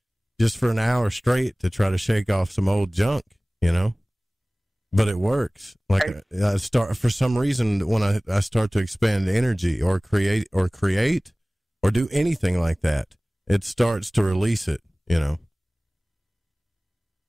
just for an hour straight to try to shake off some old junk, you know. But it works. Like I, uh, I start for some reason when I, I start to expand energy or create or create or do anything like that, it starts to release it, you know.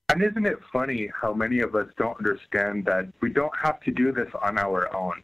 And isn't it funny how many of us don't understand that we don't have to do this on our own?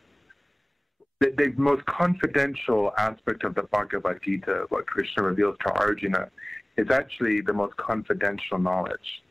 The, the most confidential aspect of the Bhagavad Gita, what Krishna reveals to Arjuna, is actually the most confidential knowledge.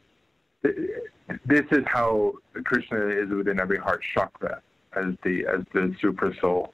This is how Krishna is within every heart chakra as the as the super soul.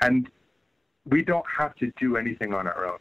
And we don't have to do anything on our own.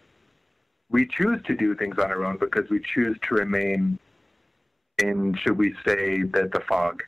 We choose to do things on our own because we choose to remain in, should we say, the, the fog.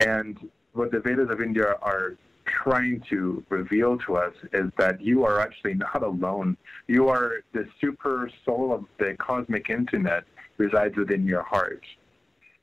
And what the Vedas of India are trying to reveal to us is that you are actually not alone. You are the super soul of the cosmic internet resides within your heart.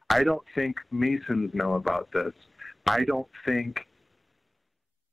I don't think Masons know about this. I don't think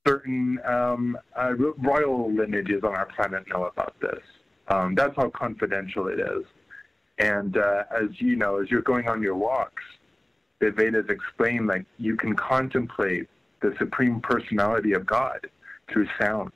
certain um, uh, royal lineages on our planet know about this. Um, that's how confidential it is. And uh, as you know, as you're going on your walks, the Vedas explain like you can contemplate the supreme personality of God through sound.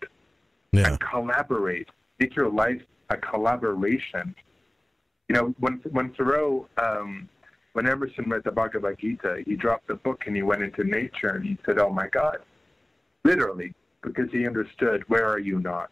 Yeah. And collaborate. Make your life a collaboration. You know, when when Thoreau, um, when Emerson read the Bhagavad Gita, he dropped the book and he went into nature and he said, "Oh my God," literally, because he understood, "Where are you not?"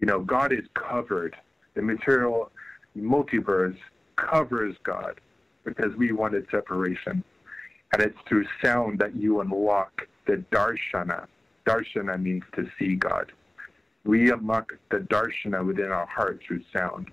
You know, God is covered. The material multiverse covers God because we wanted separation. And it's through sound that you unlock the darshana. Darshana means to see God. We unlock the darshana within our heart through sound.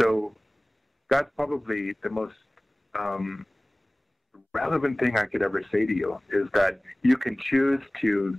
So that's probably the most um, relevant thing I could ever say to you is that you can choose to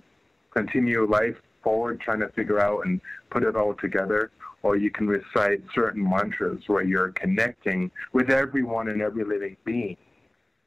continue life forward, trying to figure out and put it all together, or you can recite certain mantras where you're connecting with everyone and every living being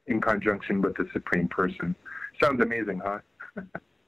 in conjunction with the Supreme Person. Sounds amazing, huh?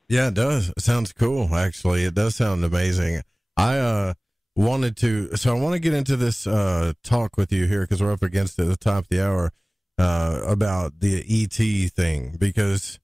yeah, it does. It sounds cool, actually. It does sound amazing. I uh, wanted to, so I want to get into this uh, talk with you here because we're up against it at the top of the hour uh, about the ET thing because,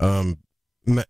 um,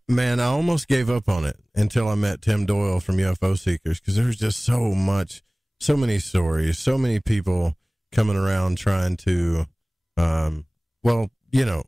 man, I almost gave up on it until I met Tim Doyle from UFO Seekers because there's just so much, so many stories, so many people coming around trying to um, well, you know,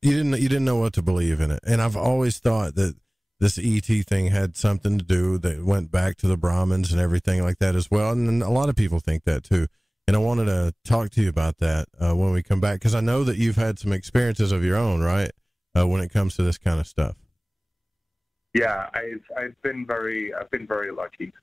you didn't you didn't know what to believe in it, and I've always thought that this ET thing had something to do that went back to the Brahmins and everything like that as well, and a lot of people think that too. And I wanted to talk to you about that uh, when we come back because I know that you've had some experiences of your own, right, uh, when it comes to this kind of stuff. Yeah, I've I've been very I've been very lucky.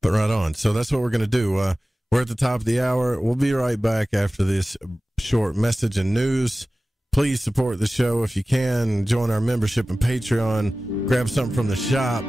But right on. So that's what we're going to do. Uh, we're at the top of the hour. We'll be right back after this short message and news. Please support the show if you can. Join our membership and Patreon. Grab something from the shop.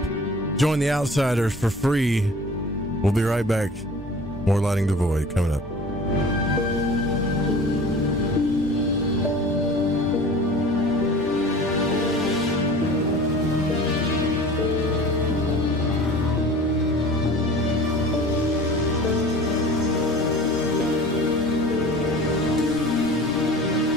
Join the Outsiders for free. We'll be right back. More Lighting the Void coming up.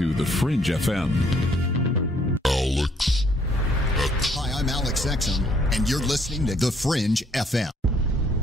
To The Fringe FM. Alex. Hi, I'm Alex Exum, and you're listening to The Fringe FM.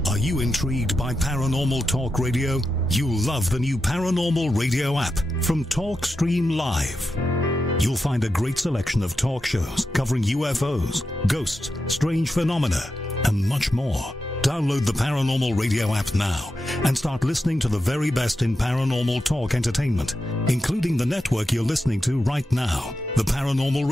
Are you intrigued by Paranormal Talk Radio? You'll love the new Paranormal Radio app from TalkStream Live. You'll find a great selection of talk shows covering UFOs, ghosts, strange phenomena, and much more. Download the Paranormal Radio app now and start listening to the very best in paranormal talk entertainment, including the network you're listening to right now, the Paranormal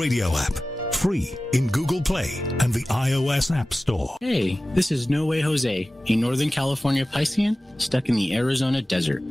Radio app. Free in Google Play and the iOS App Store. Hey, this is No Way Jose, a Northern California Piscean stuck in the Arizona desert.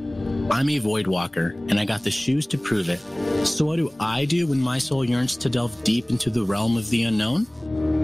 I'm a void walker, and I got the shoes to prove it. So, what do I do when my soul yearns to delve deep into the realm of the unknown?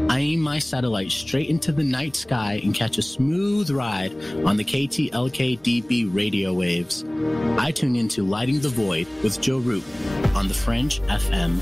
I aim my satellite straight into the night sky and catch a smooth ride on the KTLKDB radio waves. I tune into Lighting the Void with Joe Rupe on the Fringe FM.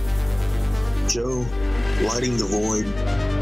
Joe, Lighting the Void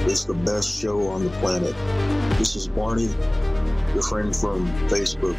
is the best show on the planet. This is Barney, your friend from Facebook.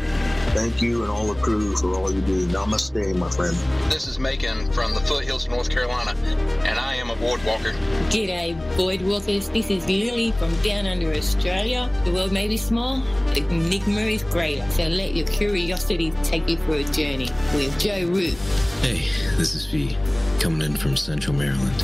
Thank you and all the crew for all you do. Namaste, my friend. This is Macon from the foothills of North Carolina, and I am a void walker. G'day, void walkers. This is Lily from down under Australia. The world may be small, the enigma is greater. So let your curiosity take you for a journey with Joe Rupe. Hey, this is V, coming in from Central Maryland,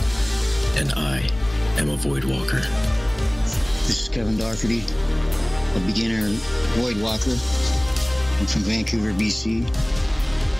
and I am a void walker. This is Kevin Doherty, a beginner void walker. I'm from Vancouver, BC.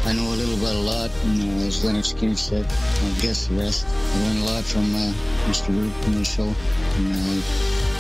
I know a little about a lot, and uh, as Lynyrd Skynyrd said, I guess the rest. I learned a lot from uh, Mr. Rupe and the show, and uh,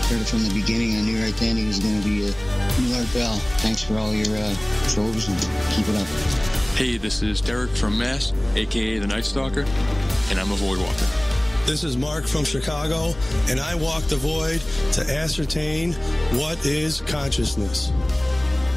heard it from the beginning. I knew right then he was going to be a new Art Bell. Thanks for all your uh, shows, and keep it up. Hey, this is Derek from Mass, aka the Night Stalker, and I'm a Void Walker. This is Mark from Chicago, and I walk the void to ascertain what is consciousness.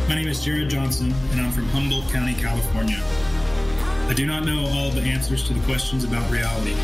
My name is Jared Johnson, and I'm from Humboldt County, California. I do not know all the answers to the questions about reality.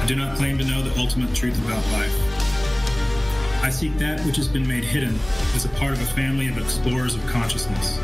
I do not claim to know the ultimate truth about life. I seek that which has been made hidden as a part of a family of explorers of consciousness.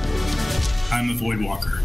I'm a void walker.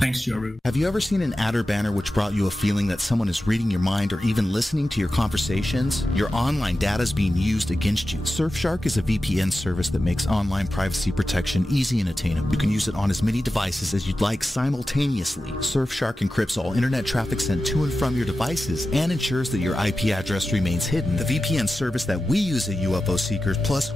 Thanks, Joe Have you ever seen an ad or banner which brought you a feeling that someone is reading your mind or even listening to your conversations? Your online data is being used against you. Surfshark is a VPN service that makes online privacy protection easy and attainable. You can use it on as many devices as you'd like simultaneously. Surfshark encrypts all internet traffic sent to and from your devices and ensures that your IP address remains hidden. The VPN service that we use at UFO Seekers plus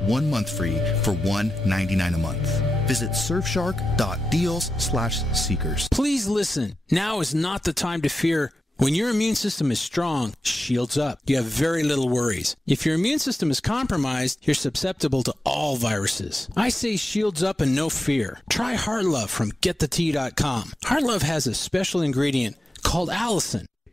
one month free for $1.99 a month. Visit surfshark.deals slash seekers. Please listen. Now is not the time to fear. When your immune system is strong, shields up. You have very little worries. If your immune system is compromised, you're susceptible to all viruses. I say shields up and no fear. Try Heart Love from GetTheTea.com. Heart Love has a special ingredient called allicin. It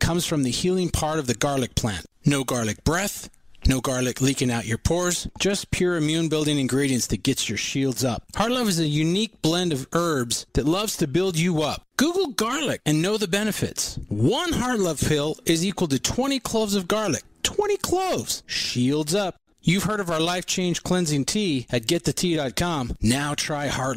comes from the healing part of the garlic plant. No garlic breath, no garlic leaking out your pores, just pure immune building ingredients that gets your shields up. Heart Love is a unique blend of herbs that loves to build you up. Google garlic and know the benefits. One Heart Love pill is equal to 20 cloves of garlic. 20 cloves. Shields up. You've heard of our life change cleansing tea at getthetea.com. Now try Heart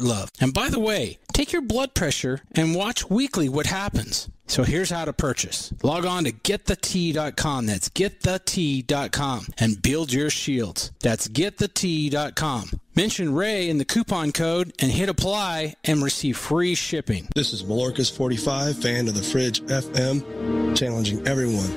Love. And by the way, take your blood pressure and watch weekly what happens. So here's how to purchase. Log on to getthetea.com. That's getthetea.com and build your shields. That's getthetea.com. Mention Ray in the coupon code and hit apply and receive free shipping. This is Malorcas45, fan of the Fringe FM, challenging everyone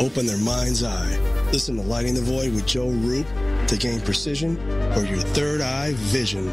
open their mind's eye. Listen to Lighting the Void with Joe Rupe to gain precision for your third eye vision.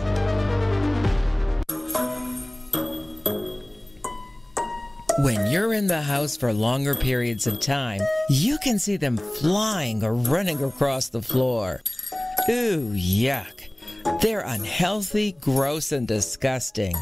When you're in the house for longer periods of time, you can see them flying or running across the floor. Ooh, yuck. They're unhealthy, gross, and disgusting.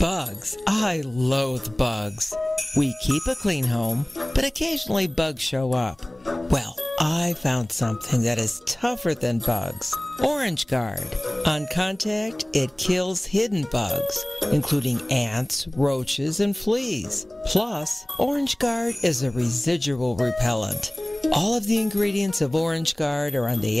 Bugs. I loathe bugs. We keep a clean home, but occasionally bugs show up. Well, I found something that is tougher than bugs. Orange Guard. On contact, it kills hidden bugs, including ants, roaches, and fleas. Plus, Orange Guard is a residual repellent. All of the ingredients of Orange Guard are on the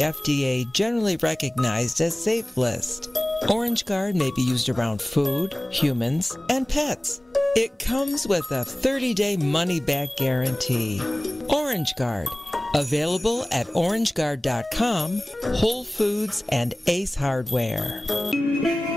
FDA generally recognized as safe list. Orange Guard may be used around food, humans, and pets. It comes with a 30 day money back guarantee. Orange Guard. Available at orangeguard.com, Whole Foods, and Ace Hardware.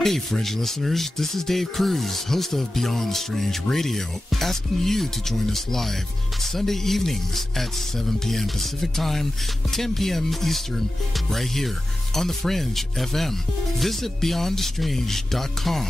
Hey, Fringe listeners, this is Dave Cruz, host of Beyond Strange Radio, asking you to join us live Sunday evenings at 7 p.m. Pacific Time, 10 p.m. Eastern, right here on The Fringe FM. Visit BeyondStrange.com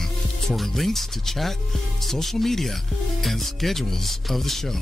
for links to chat, social media, and schedules of the show.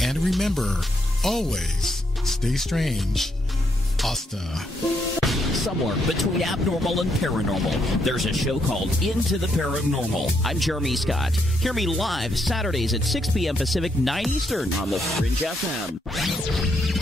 And remember, always stay strange. Asta. Somewhere between abnormal and paranormal, there's a show called Into the Paranormal. I'm Jeremy Scott. Hear me live Saturdays at 6 p.m. Pacific, 9 Eastern on the Fringe FM.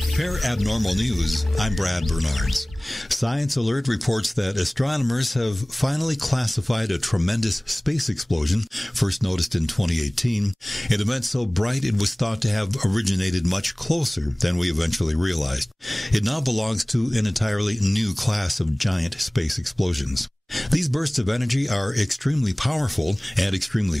Parabnormal News, I'm Brad Bernards. Science Alert reports that astronomers have finally classified a tremendous space explosion, first noticed in 2018, an event so bright it was thought to have originated much closer than we eventually realized. It now belongs to an entirely new class of giant space explosions. These bursts of energy are extremely powerful and extremely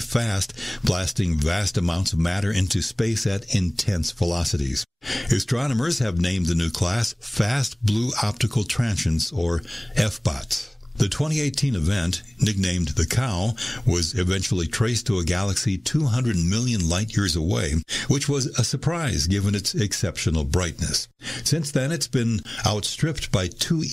fast, blasting vast amounts of matter into space at intense velocities. Astronomers have named the new class Fast Blue Optical Transients, or FBOTs. The 2018 event, nicknamed the Cow, was eventually traced to a galaxy 200 million light years away, which was a surprise given its exceptional brightness. Since then, it's been outstripped by two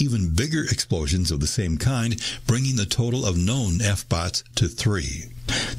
even bigger explosions of the same kind, bringing the total of known F-bots to three.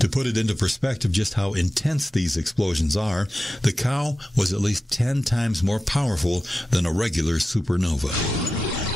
To put it into perspective just how intense these explosions are, the cow was at least 10 times more powerful than a regular supernova.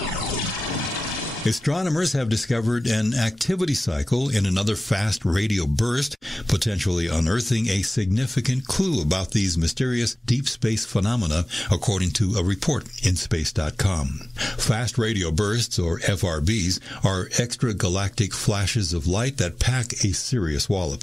Astronomers have discovered an activity cycle in another fast radio burst, potentially unearthing a significant clue about these mysterious deep space phenomena, according to a report in space.com. Fast radio bursts, or FRBs, are extragalactic flashes of light that pack a serious wallop.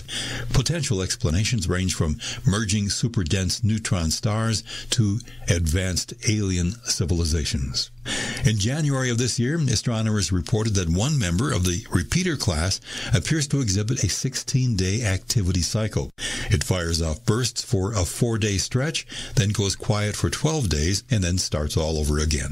Potential explanations range from merging superdense neutron stars to advanced alien civilizations. In January of this year, astronomers reported that one member of the repeater class appears to exhibit a 16 day activity cycle. It fires off bursts for a four day stretch, then goes quiet for 12 days, and then starts all over again.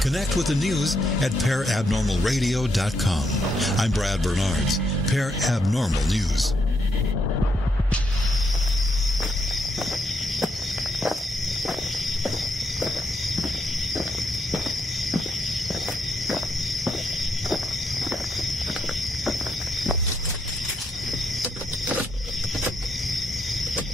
Connect with the news at parabnormalradio.com. I'm Brad Bernards, Parabnormal News.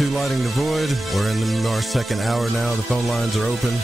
To Lighting the Void. We're in our second hour now. The phone lines are open.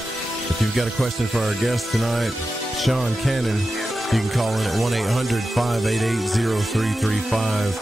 If you've got a question for our guest tonight, Sean Cannon, you can call in at 1 800 588 0335.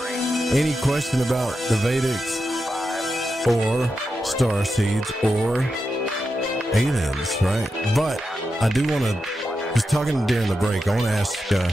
Any question about the Vedics or star seeds or aliens, right? But I do want to, just talking during the break, I want to ask uh,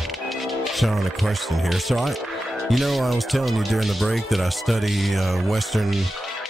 Sean a question here. So I, You know, I was telling you during the break that I study uh, Western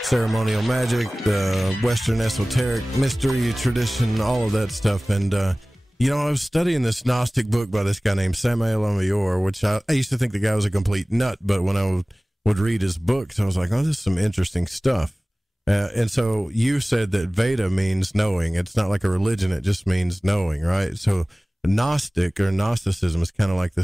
ceremonial magic, the Western esoteric mystery tradition, all of that stuff. And, uh, you know, I was studying this Gnostic book by this guy named Samael Aun-Weor, which I, I, used to think the guy was a complete nut, but when I would, would read his books, I was like, oh, this is some interesting stuff. Uh, and so you said that Veda means knowing. It's not like a religion, it just means knowing, right? So Gnostic or Gnosticism is kind of like the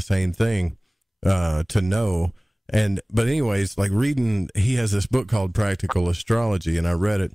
same thing uh, to know. And, but, anyways, like reading, he has this book called Practical Astrology, and I read it,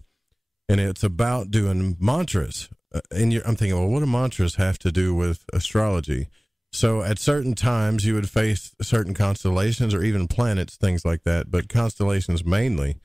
and it's about doing mantras. Uh, and I'm thinking, well, what do mantras have to do with astrology? So at certain times, you would face certain constellations or even planets, things like that, but constellations mainly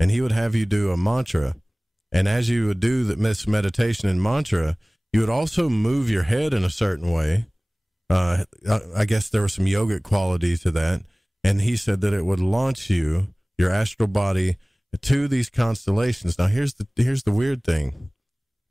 and he would have you do a mantra. And as you would do this meditation and mantra, you would also move your head in a certain way. Uh, I guess there were some yogic qualities to that. And he said that it would launch you, your astral body, to these constellations. Now, here's the here's the weird thing: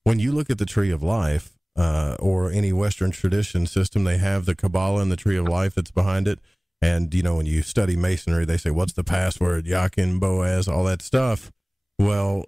when you look at the Tree of Life uh, or any Western tradition system, they have the Kabbalah and the Tree of Life that's behind it. And, you know, when you study masonry, they say, what's the password? Jachin, Boaz, all that stuff. Well,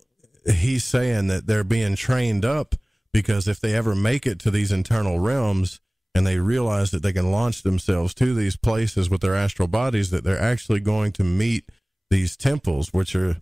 he's saying that they're being trained up because if they ever make it to these internal realms and they realize that they can launch themselves to these places with their astral bodies, that they're actually going to meet these temples, which are,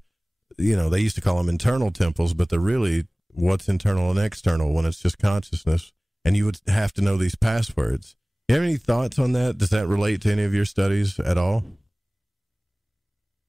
you know, they used to call them internal temples, but they're really what's internal and external when it's just consciousness. And you would have to know these passwords you have any thoughts on that? Does that relate to any of your studies at all?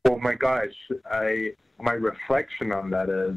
Well, my gosh, I my reflection on that is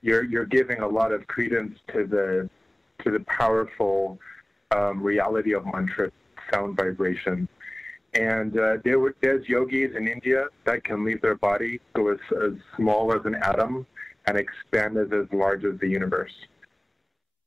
you're you're giving a lot of credence to the to the powerful um, reality of mantra sound vibration. And uh, there were, there's yogis in India that can leave their body, go as, as small as an atom, and expand as, as large as the universe.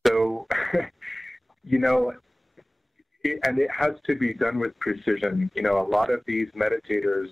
So, you know, and it has to be done with precision. You know, a lot of these meditators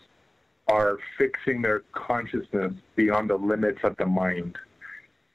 are fixing their consciousness beyond the limits of the mind.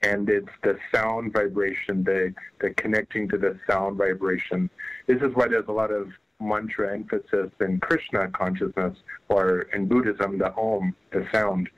And it's the sound vibration, the, the connecting to the sound vibration. This is why there's a lot of mantra emphasis in Krishna consciousness or in Buddhism, the Om, the sound.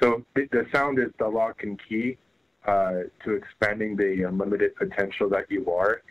So the, the sound is the lock and key uh, to expanding the unlimited potential that you are.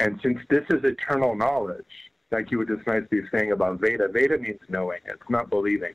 And since this is eternal knowledge, like you were just nicely saying about Veda, Veda means knowing, it's not believing.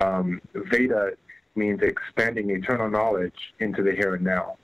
Um, Veda means expanding eternal knowledge into the here and now.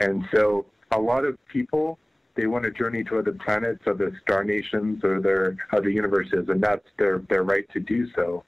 And so a lot of people, they want to journey to other planets or the star nations or their other universes, and that's their, their right to do so.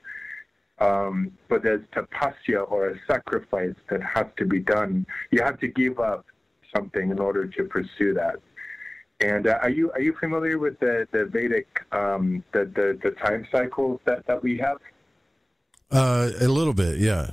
Um, but there's tapasya or a sacrifice that has to be done. You have to give up something in order to pursue that. And uh, are you are you familiar with the the Vedic um, the, the the time cycles that that we have? Uh, a little bit, yeah.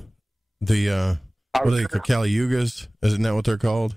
The uh, what are they Yugas? Isn't that what they're called?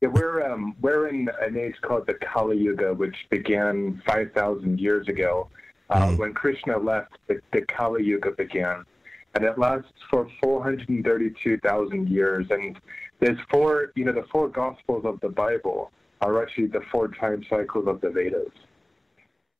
Yeah, we're um, we're in an age called the Kali Yuga, which began five thousand years ago. Uh, mm. When Krishna left, the, the Kali Yuga began, and it lasts for four hundred and thirty-two thousand years. And there's four, you know, the four Gospels of the Bible are actually the four time cycles of the Vedas.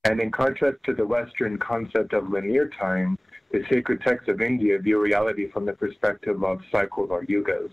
And in contrast to the Western concept of linear time, the sacred texts of India view reality from the perspective of cycles or yugas.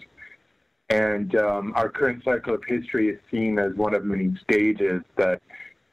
And um, our current cycle of history is seen as one of many stages that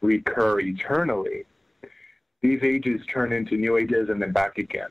recur eternally. These ages turn into new ages and then back again.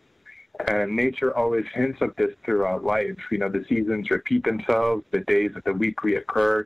And nature always hints of this throughout life. You know, the seasons repeat themselves, the days of the week reoccur,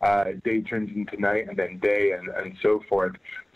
uh, day turns into night and then day and, and so forth.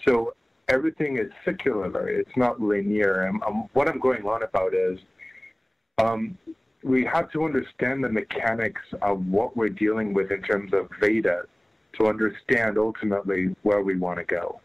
So everything is secular. It's not linear. And um, what I'm going on about is um, we have to understand the mechanics of what we're dealing with in terms of Veda to understand ultimately where we want to go.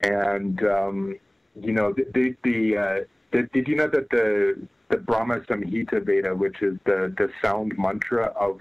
And, um, you know, the, the, uh, the, did you know that the, the Brahma Samhita Veda, which is the, the sound mantra of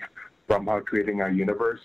Brahma creating our universe,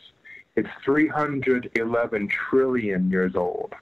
it's 311 trillion years old.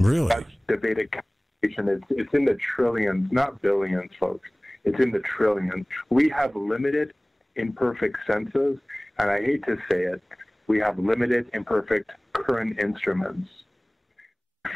Really? That's the Vedic calculation. It's, it's in the trillions, not billions, folks. It's in the trillions. We have limited, imperfect senses, and I hate to say it, we have limited, imperfect current instruments.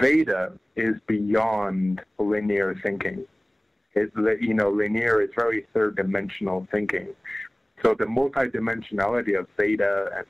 Veda is beyond linear thinking. It, you know, linear is very third-dimensional thinking. So the multidimensionality of Veda and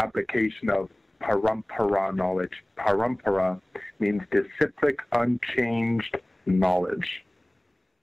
application of parampara knowledge. Parampara means disciplic, unchanged knowledge,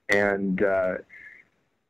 and uh,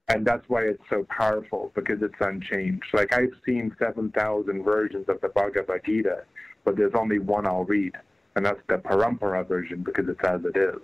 and that's why it's so powerful because it's unchanged. Like I've seen seven thousand versions of the Bhagavad Gita, but there's only one I'll read, and that's the Parampara version because it's as it is.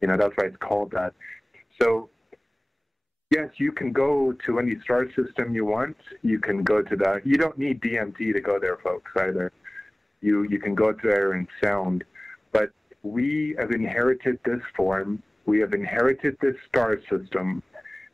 You know, that's why it's called that. So yes, you can go to any star system you want. You can go to that. You don't need DMT to go there, folks, either. You you can go there and sound. But we have inherited this form. We have inherited this star system,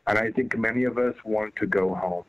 and I think many of us want to go home,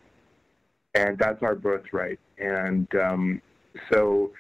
and that's our birthright. And um, so,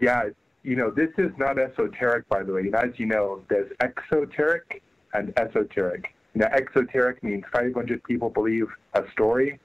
yeah, you know, this is not esoteric, by the way. As you know, there's exoteric and esoteric. Now, exoteric means 500 people believe a story,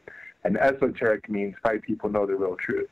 and esoteric means five people know the real truth.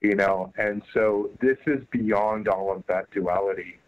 You know, and so this is beyond all of that duality.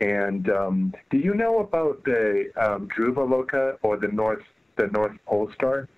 And um, do you know about the um, Dhruva Loka or the North the North Pole Star?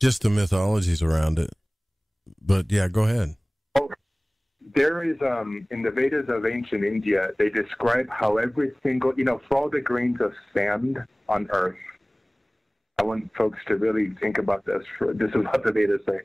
Just the mythologies around it. But yeah, go ahead. Oh, there is um, in the Vedas of ancient India, they describe how every single, you know, for all the grains of sand on Earth. I want folks to really think about this. For, this is what the Vedas say.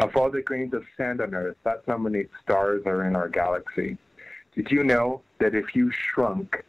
Of all the grains of sand on Earth, that's how many stars are in our galaxy. Did you know that if you shrunk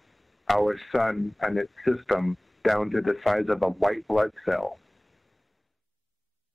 our sun and its system down to the size of a white blood cell,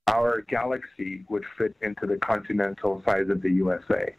our galaxy would fit into the continental size of the USA.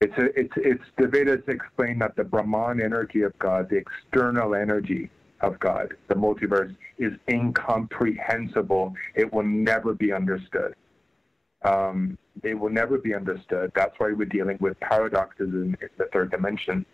It's, a, it's, it's the Vedas explain that the Brahman energy of God, the external energy of God, the multiverse, is incomprehensible. It will never be understood um, they will never be understood. That's why we're dealing with paradoxes in, in the third dimension.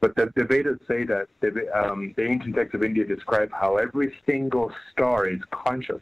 But the, the Vedas say that the, um, the ancient texts of India describe how every single star is conscious,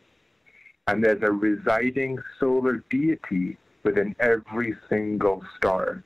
and there's a residing solar deity within every single star.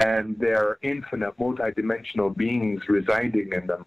And there are infinite multidimensional beings residing in them.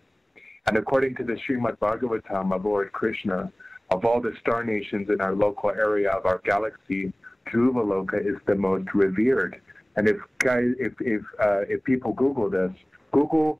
And according to the Srimad Bhagavatam of Lord Krishna, of all the star nations in our local area of our galaxy, Dhruva is the most revered. And if guys, if if uh, if people Google this, Google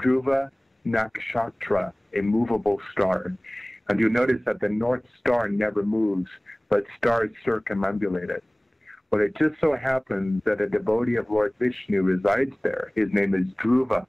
Dhruva Nakshatra, a movable star, and you notice that the North Star never moves, but stars circumambulate it. Well, it just so happens that a devotee of Lord Vishnu resides there. His name is Dhruva,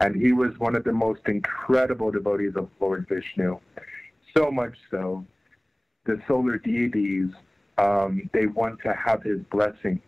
and he was one of the most incredible devotees of Lord Vishnu. So much so, the solar deities um, they want to have his blessings.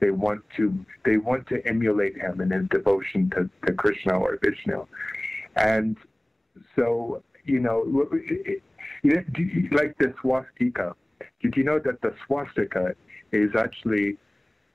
They want to they want to emulate him in his devotion to, to Krishna or Vishnu, and so you know, like the swastika. Did you know that the swastika is actually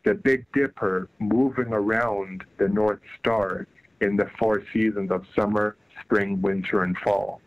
the Big Dipper moving around the North Star in the four seasons of summer, spring, winter, and fall?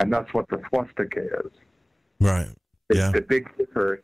And that's what the swastika is. Right. It's yeah. the Big Dipper.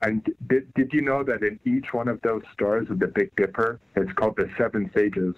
And did, did you know that in each one of those stars of the Big Dipper, it's called the Seven Sages?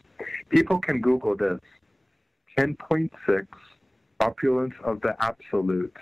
People can Google this. 10.6, Opulence of the Absolute,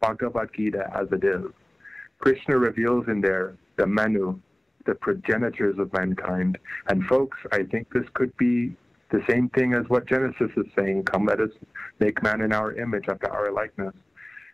Bhagavad Gita as it is. Krishna reveals in there the Manu, the progenitors of mankind. And folks, I think this could be the same thing as what Genesis is saying come, let us make man in our image, after our likeness.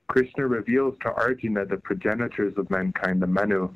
Krishna reveals to Arjuna the progenitors of mankind, the Manu,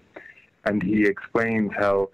and he explains how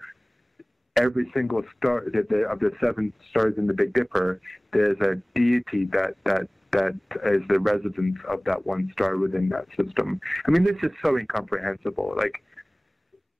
every single star the, the, of the seven stars in the Big Dipper, there's a deity that that that is the residence of that one star within that system. I mean, this is so incomprehensible. Like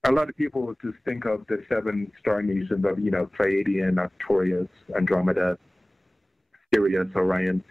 a lot of people just think of the seven star nations of, you know, Pleiadian, Arcturus, Andromeda, Sirius, Orion.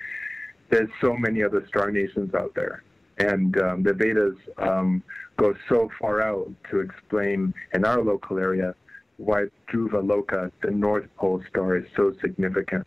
There's so many other star nations out there. And um, the Vedas um, go so far out to explain in our local area why Dhruva Loka, the North Pole star, is so significant.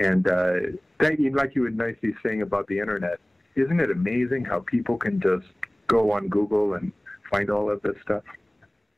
And uh, that, like you were nicely saying about the internet, isn't it amazing how people can just go on Google and find all of this stuff?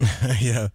yeah,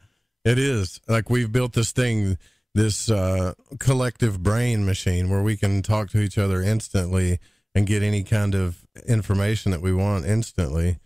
it is. Like we've built this thing this uh, collective brain machine where we can talk to each other instantly and get any kind of information that we want instantly.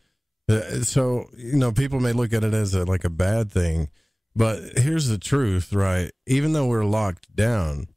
Uh, so you know, people may look at it as a, like a bad thing, but here's the truth, right? Even though we're locked down,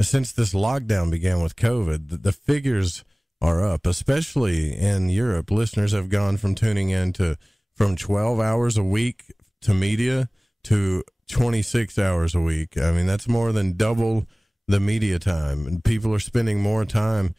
since this lockdown began with COVID, the, the figures are up, especially in Europe. Listeners have gone from tuning in to from 12 hours a week to media to 26 hours a week. I mean, that's more than double the media time. And people are spending more time.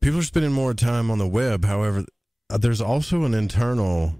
People are spending more time on the web. However, uh, there's also an internal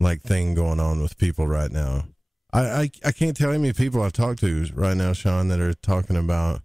like thing going on with people right now. I, I, I can't tell how many people I've talked to right now, Sean, that are talking about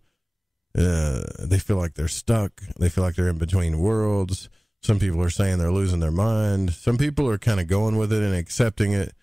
uh, they feel like they're stuck. They feel like they're in between worlds. Some people are saying they're losing their mind. Some people are kind of going with it and accepting it.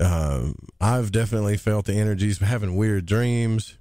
Um, I've definitely felt the energies, having weird dreams.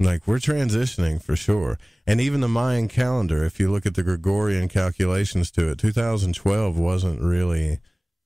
Like we're transitioning for sure. And even the Mayan calendar, if you look at the Gregorian calculations to it, 2012 wasn't really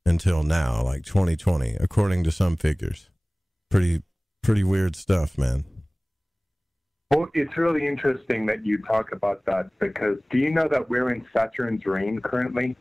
until now, like 2020, according to some figures. Pretty, pretty weird stuff, man. Well, it's really interesting that you talk about that because do you know that we're in Saturn's reign currently?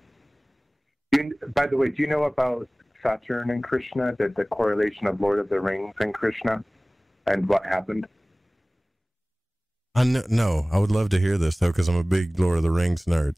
You, by the way, do you know about Saturn and Krishna, the, the correlation of Lord of the Rings and Krishna, and what happened? I know, no, I would love to hear this though, because I'm a big Lord of the Rings nerd.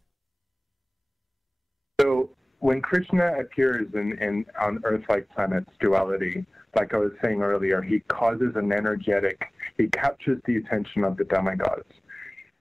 So when Krishna appears in, in on Earth-like planets, duality, like I was saying earlier, he causes an energetic, he captures the attention of the demigods.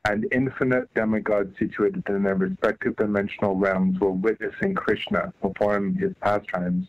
And infinite demigods situated in their respective dimensional realms were witnessing Krishna perform his pastimes.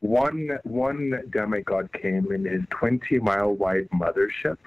One, one demigod came in his 20 mile wide mothership.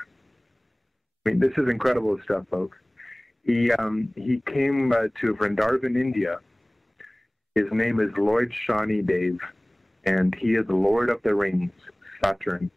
I mean, this is incredible stuff, folks. He, um, he came uh, to Vrindavan, India. His name is Lord Shani Dev, and he is the Lord of the Rings, Saturn.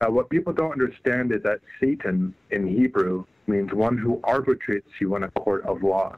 Uh, what people don't understand is that Satan in Hebrew means one who arbitrates you in a court of law.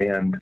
And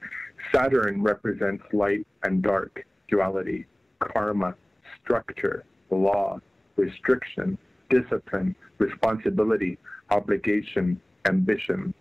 Saturn represents light and dark, duality, karma, structure, law, restriction, discipline, responsibility, obligation, ambition.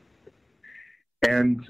And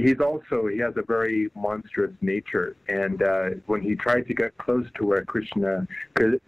he's also he has a very monstrous nature and uh, when he tried to get close to where krishna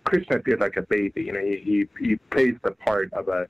krishna appeared like a baby you know he, he he plays the part of a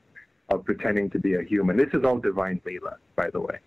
of pretending to be a human this is all divine leela by the way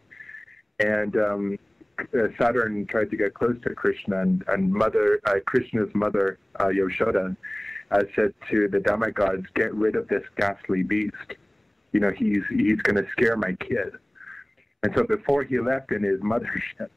and um, uh, saturn tried to get close to krishna and, and mother uh, krishna's mother uh, yashoda uh, said to the demigods get rid of this ghastly beast you know he's he's going to scare my kid and so before he left in his mothership,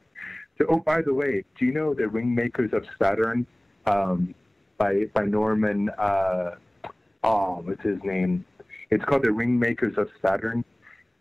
so oh by the way, do you know the Ringmakers of Saturn um, by by Norman? Uh, oh, what's his name? It's called the Ringmakers of Saturn,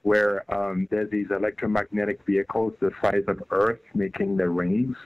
where um, there's these electromagnetic vehicles the size of Earth making the rings.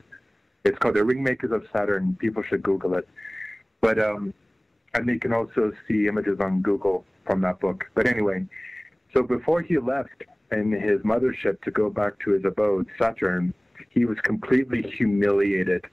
It's called the Ringmakers of Saturn. People should Google it. But um, and they can also see images on Google from that book. But anyway, so before he left, in his mothership to go back to his abode, Saturn, he was completely humiliated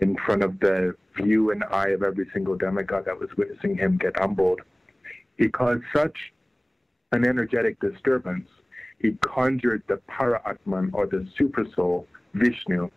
in front of the view and eye of every single demigod that was witnessing him get humbled. He caused such an energetic disturbance, he conjured the Para-Atman, or the Supersoul, Vishnu.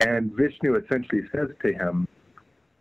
And Vishnu essentially says to him,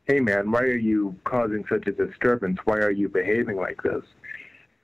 Hey man, why are you causing such a disturbance? Why are you behaving like this?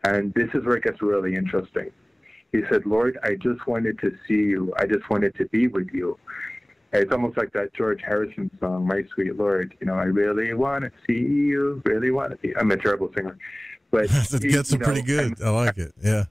And this is where it gets really interesting. He said, Lord, I just wanted to see you. I just wanted to be with you. It's almost like that George Harrison song, My Sweet Lord. You know, I really want to see you, really want to be. I'm a terrible singer. But it gets you know, pretty good. I like it. Yeah.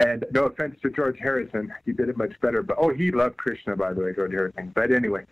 And no offense to George Harrison, he did it much better. But oh, he loved Krishna, by the way, George Harrison. But anyway,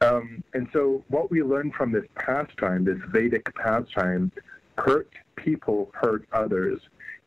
um, and so what we learned from this pastime, this Vedic pastime, hurt people hurt others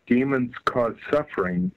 demons cause suffering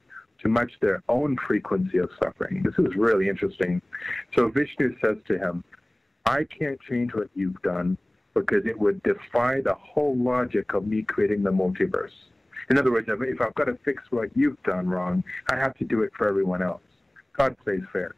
to match their own frequency of suffering. This is really interesting. So Vishnu says to him, I can't change what you've done because it would defy the whole logic of me creating the multiverse. In other words, if I've got to fix what you've done wrong, I have to do it for everyone else. God plays fair.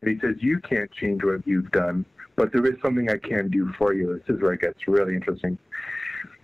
And he says, You can't change what you've done, but there is something I can do for you. This is where it gets really interesting.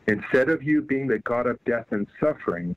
Instead of you being the god of death and suffering,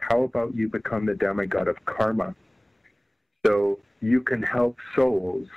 how about you become the demigod of karma? So you can help souls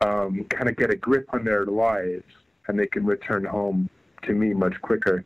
um, kind of get a grip on their lives and they can return home to me much quicker.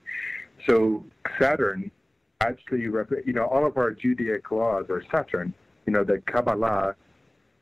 So Saturn actually, you know, all of our Judaic laws are Saturn. You know, the Kabbalah,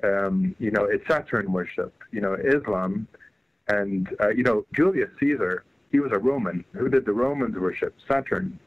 um, you know, it's Saturn worship. You know, Islam, and uh, you know, Julius Caesar, he was a Roman. Who did the Romans worship? Saturn.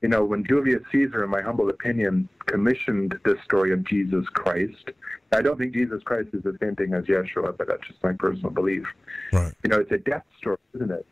You know, when Julius Caesar, in my humble opinion, commissioned this story of Jesus Christ, I don't think Jesus Christ is the same thing as Yeshua, but that's just my personal belief. Right. You know, it's a death story, isn't it?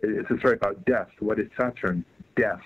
It's a story about death. What is Saturn? Death.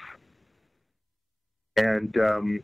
And um,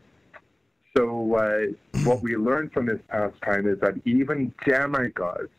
so, uh, what we learn from this past time is that even demigods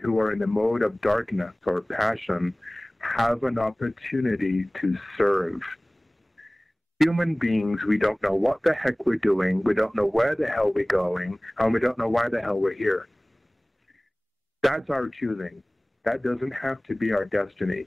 who are in the mode of darkness or passion have an opportunity to serve. Human beings, we don't know what the heck we're doing, we don't know where the hell we're going, and we don't know why the hell we're here. That's our choosing. That doesn't have to be our destiny.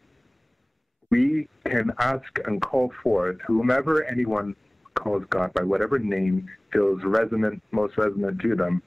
We can ask and call forth whomever anyone calls God by whatever name feels resonant, most resonant to them.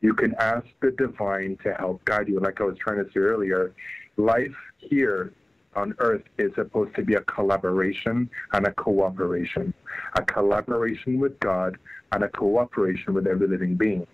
You can ask the divine to help guide you. Like I was trying to say earlier, life here on earth is supposed to be a collaboration and a cooperation. A collaboration with God and a cooperation with every living being.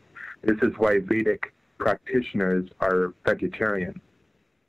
This is why Vedic practitioners are vegetarian.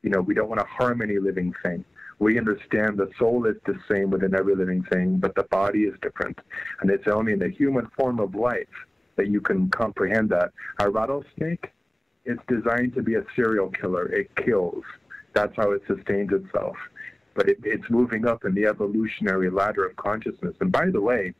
You know, we don't want to harm any living thing. We understand the soul is the same within every living thing, but the body is different. And it's only in the human form of life that you can comprehend that. A rattlesnake, it's designed to be a serial killer. It kills. That's how it sustains itself. But it, it's moving up in the evolutionary ladder of consciousness. And by the way,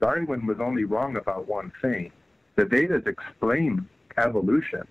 Darwin was only wrong about one thing. The Vedas explain evolution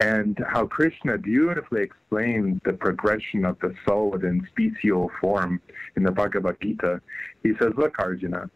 and how Krishna beautifully explained the progression of the soul within special form in the Bhagavad Gita. He says, Look, Arjuna,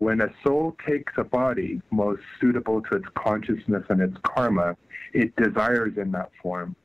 when a soul takes a body most suitable to its consciousness and its karma, it desires in that form.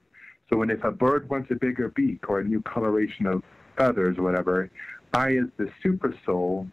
So when if a bird wants a bigger beak or a new coloration of feathers or whatever, I as the super soul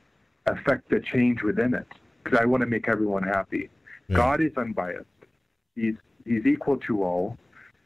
affect the change within it because I want to make everyone happy. Yeah. God is unbiased. He's he's equal to all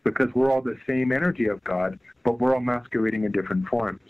because we're all the same energy of God, but we're all masquerading in different forms.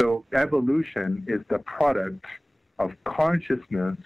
So evolution is the product of consciousness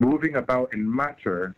moving about in matter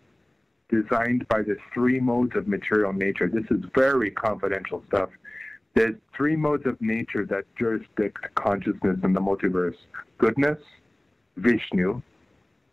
designed by the three modes of material nature. This is very confidential stuff. There's three modes of nature that jurisdict consciousness in the multiverse goodness, Vishnu,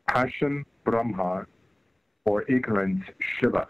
passion, Brahma, or ignorance, Shiva.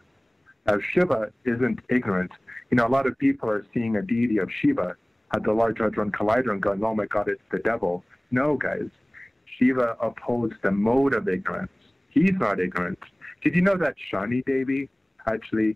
Now, Shiva isn't ignorant. You know, a lot of people are seeing a deity of Shiva at the Large Hadron Collider and going, oh my God, it's the devil. No, guys. Shiva upholds the mode of ignorance. He's not ignorant. Did you know that Shani Devi, actually,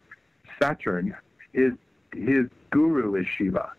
Saturn, is his guru is Shiva?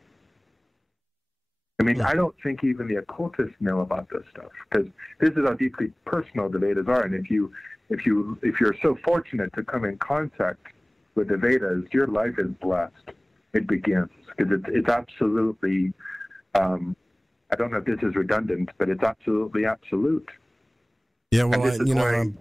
I mean, I don't think even the occultists know about this stuff because this is how deeply personal the Vedas are. And if you, if you, if you're so fortunate to come in contact with the Vedas, your life is blessed. It begins because it's it's absolutely. Um, I don't know if this is redundant, but it's absolutely absolute. Yeah, well, I, you know, I'm,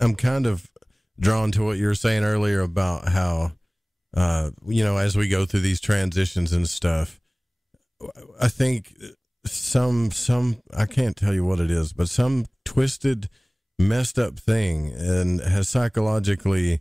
I'm kind of drawn to what you were saying earlier about how, uh, you know, as we go through these transitions and stuff, I think some some I can't tell you what it is, but some twisted, messed up thing, and has psychologically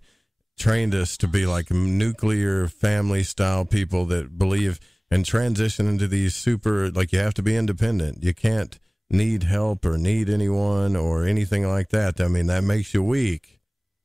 trained us to be like nuclear family style people that believe and transition into these super like you have to be independent. You can't need help or need anyone or anything like that. I mean, that makes you weak.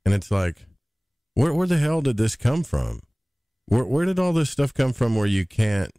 And it's like, where where the hell did this come from? Where where did all this stuff come from where you can't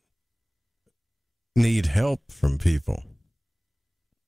need help from people?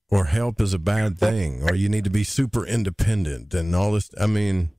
Or help is a bad thing, or you need to be super independent and all this. I mean,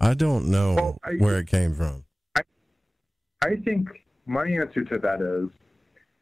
I don't know Well, I- where it came from. I think my answer to that is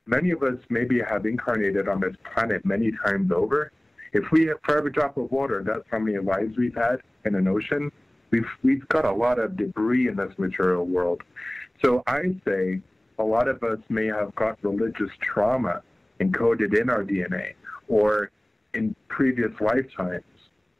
many of us maybe have incarnated on this planet many times over. If we, have for every drop of water, that's how many lives we've had in an ocean. We've we've got a lot of debris in this material world. So I say a lot of us may have got religious trauma encoded in our DNA, or in previous lifetimes,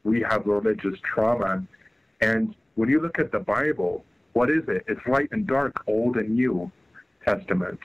we have religious trauma. And when you look at the Bible, what is it? It's light and dark, old and new testaments.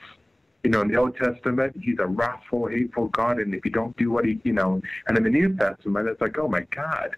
You know, in the Old Testament, he's a wrathful, hateful God, and if you don't do what he, you know, and in the New Testament, it's like, oh my God.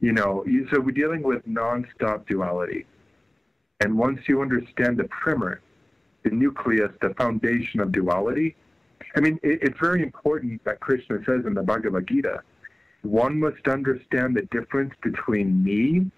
You know, so we're dealing with nonstop duality. And once you understand the primer, the nucleus, the foundation of duality, I mean, it, it's very important that Krishna says in the Bhagavad Gita, one must understand the difference between me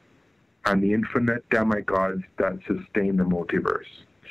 and the infinite demigods that sustain the multiverse.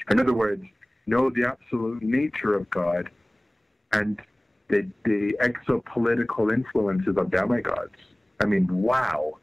In other words, know the absolute nature of God and the, the exopolitical influences of demigods. I mean, wow.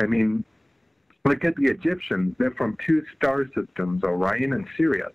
I mean, look at the Egyptians. They're from two star systems, Orion and Sirius.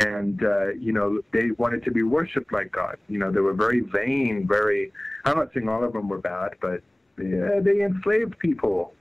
And, uh, you know, they wanted to be worshipped like God. You know, they were very vain, very, I'm not saying all of them were bad, but yeah, they enslaved people.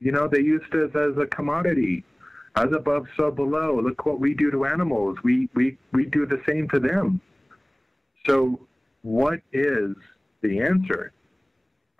You know, they used us as a commodity, as above, so below. Look what we do to animals. We, we, we do the same to them. So, what is the answer?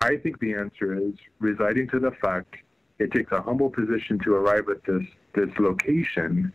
I think the answer is residing to the fact it takes a humble position to arrive at this, this location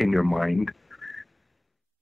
in your mind.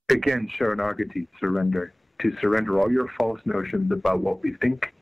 Again, Sharanagati, surrender. To surrender all your false notions about what we think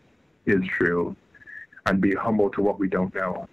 is true and be humble to what we don't know.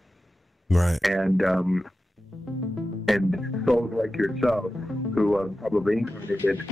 Right. And um, and souls like yourself who have probably incarnated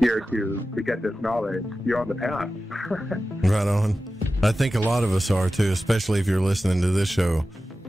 here to, to get this knowledge, you're on the path. Right on. I think a lot of us are too, especially if you're listening to this show.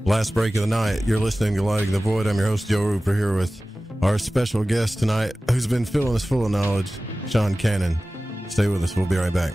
Last break of the night, you're listening to Lighting the Void. I'm your host, Joe Rupe, here with our special guest tonight, who's been filling us full of knowledge, Sean Cannon. Stay with us. We'll be right back.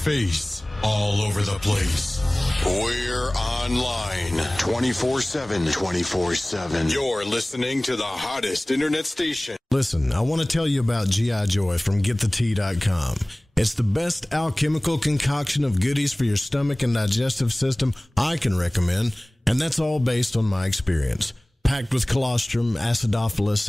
Face, all over the place. We're online 24 7. 24 7. You're listening to the hottest internet station. Listen, I want to tell you about GI Joy from GetTheTea.com. It's the best alchemical concoction of goodies for your stomach and digestive system I can recommend, and that's all based on my experience. Packed with colostrum, acidophilus,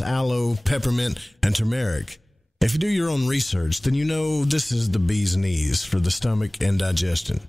aloe, peppermint, and turmeric. If you do your own research, then you know this is the bee's knees for the stomach and digestion.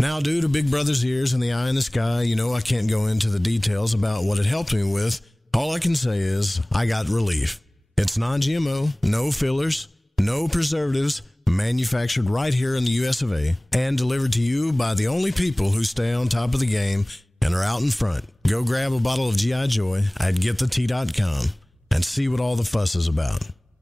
Now, due to Big Brother's ears and the eye in the sky, you know I can't go into the details about what it helped me with. All I can say is I got relief. It's non GMO, no fillers, no preservatives, manufactured right here in the US of A, and delivered to you by the only people who stay on top of the game and are out in front. Go grab a bottle of GI Joy at getthetea.com and see what all the fuss is about.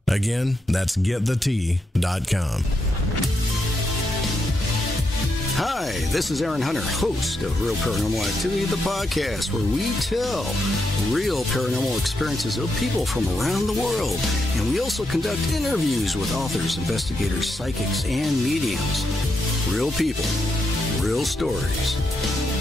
Again, that's getthetea.com. Hi, this is Aaron Hunter, host of Real Paranormal Activity, the podcast where we tell real paranormal experiences of people from around the world. And we also conduct interviews with authors, investigators, psychics, and mediums. Real people, real stories,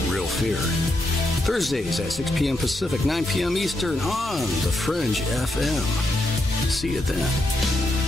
real fear. Thursdays at 6 p.m. Pacific, 9 p.m. Eastern on The Fringe FM. See you then.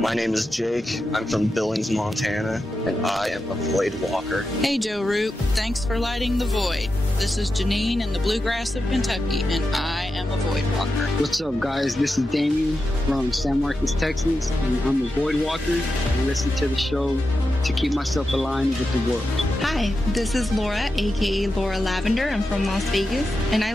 My name is Jake. I'm from Billings, Montana, and I am a Void Walker. Hey, Joe Rupe. Thanks for lighting the void. This is Janine in the bluegrass of Kentucky, and I am a Void Walker. What's up, guys? This is Damien from San Marcos, Texas, and I'm a Void Walker. I listen to the show to keep myself aligned with the world. Hi, this is Laura, aka Laura Lavender. I'm from Las Vegas, and I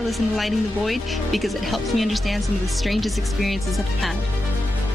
listen to Lighting the Void because it helps me understand some of the strangest experiences I've had.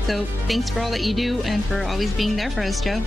So thanks for all that you do and for always being there for us, Joe.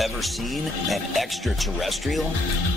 Ever seen an extraterrestrial?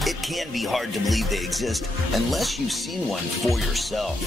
It can be hard to believe they exist unless you've seen one for yourself.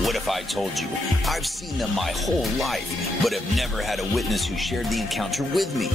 What if I told you I've seen them my whole life, but have never had a witness who shared the encounter with me?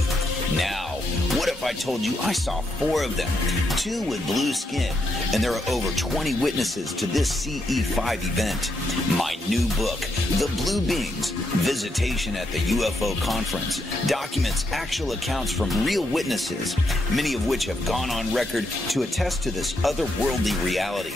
Now, What if I told you I saw four of them, two with blue skin, and there are over 20 witnesses to this CE5 event? My new book, The Blue Beings Visitation at the UFO Conference, documents actual accounts from real witnesses, many of which have gone on record to attest to this otherworldly reality.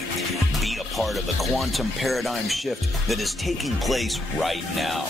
Be a part of the quantum paradigm shift that is taking place right now.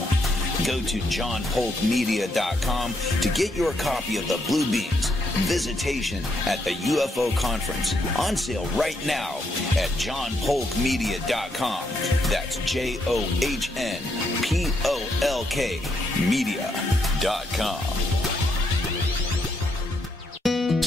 Go to johnpolkmedia.com to get your copy of the Blue Beings Visitation at the UFO Conference on sale right now at johnpolkmedia.com. That's J O H N P O L K media.com.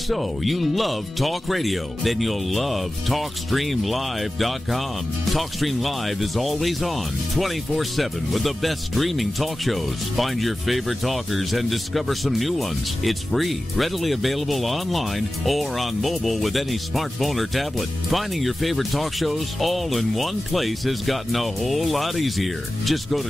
So, you love talk radio? Then you'll love TalkStreamLive.com. TalkStream Live is always on 24 7 with the best streaming talk shows. Find your favorite talkers and discover some new ones. It's free, readily available online or on mobile with any smartphone or tablet. Finding your favorite talk shows all in one place has gotten a whole lot easier. Just go to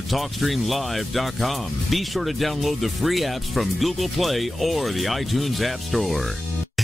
TalkStreamLive.com. Be sure to download the free apps from Google Play or the iTunes App Store.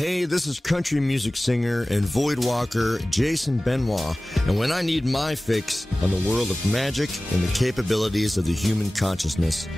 Hey, this is country music singer and void walker Jason Benoit, and when I need my fix on the world of magic and the capabilities of the human consciousness,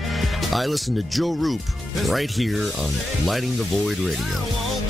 I listen to Joe Rupe right here on Lighting the Void Radio.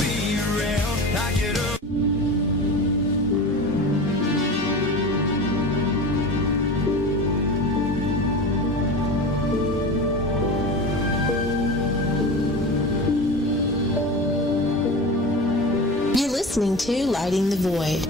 Listening to Lighting the Void.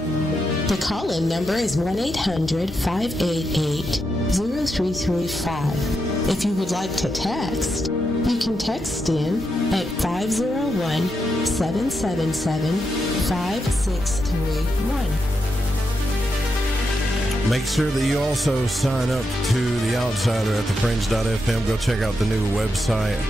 The call-in number is 1-800-588-0335. If you would like to text, you can text in at 501-777-5631. Make sure that you also sign up to The Outsider at thefringe.fm. Go check out the new website,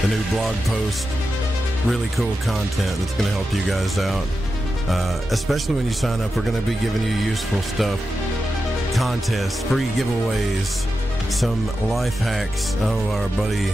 the new blog post. Really cool content that's going to help you guys out. Uh, especially when you sign up, we're going to be giving you useful stuff, contests, free giveaways, some life hacks. Oh, our buddy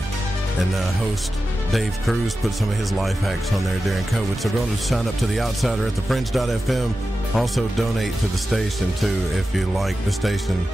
and uh, host Dave Cruz put some of his life hacks on there during COVID. So go and sign up to The Outsider at thefringe.fm. Also, donate to the station too if you like the station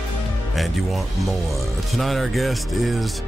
and you want more. Tonight, our guest is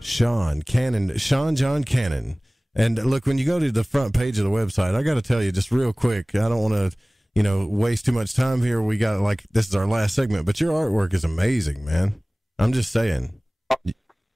Sean Cannon, Sean John Cannon. And look, when you go to the front page of the website, I got to tell you just real quick, I don't want to, you know, waste too much time here. We got like, this is our last segment, but your artwork is amazing, man. I'm just saying.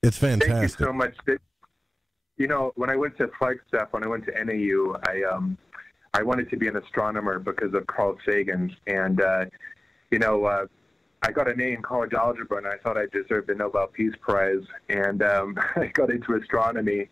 It's fantastic. Thank you so much. You know, when I went to Flagstaff, when I went to NAU, I um, I wanted to be an astronomer because of Carl Sagan, and uh, you know, uh, I got an A in college algebra, and I thought I deserved the Nobel Peace Prize, and um, I got into astronomy,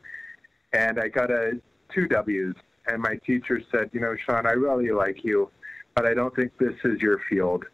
and I got a two W's, and my teacher said, you know, Sean, I really like you, but I don't think this is your field,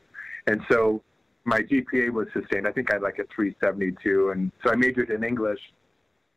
and so my GPA was sustained. I think I had like a 372, and so I majored in English,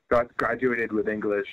got graduated with English,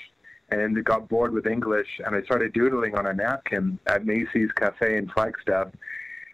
and got bored with English, and I started doodling on a napkin at Macy's Cafe in Flagstaff.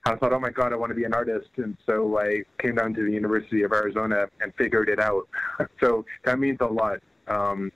And I thought, oh my God, I want to be an artist, and so I came down to the University of Arizona and figured it out. so that means a lot. Um,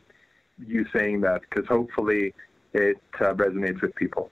you saying that because hopefully it uh, resonates with people.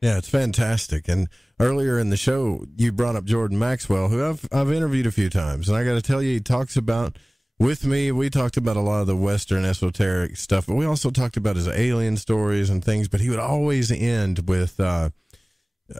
Yeah, it's fantastic. And earlier in the show, you brought up Jordan Maxwell, who I've I've interviewed a few times, and I got to tell you, he talks about with me. We talked about a lot of the Western esoteric stuff, but we also talked about his alien stories and things. But he would always end with, uh,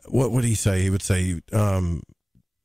what would he say? He would say, um,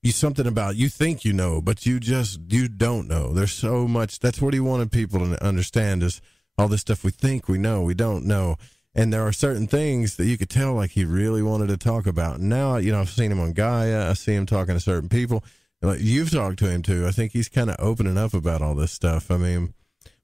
"You something about you think you know, but you just you don't know." There's so much. That's what he wanted people to understand is all this stuff we think we know, we don't know and there are certain things that you could tell like he really wanted to talk about. Now, you know, I've seen him on Gaia. I see him talking to certain people. Like you've talked to him too. I think he's kind of opening up about all this stuff. I mean,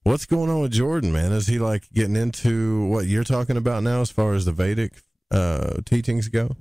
what's going on with Jordan, man? Is he like getting into what you're talking about now, as far as the Vedic uh, teachings go?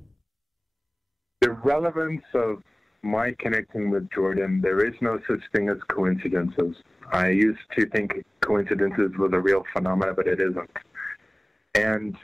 The relevance of my connecting with Jordan, there is no such thing as coincidences. I used to think coincidences was a real phenomena, but it isn't. And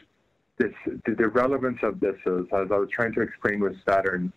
this, the relevance of this is, as I was trying to explain with Saturn,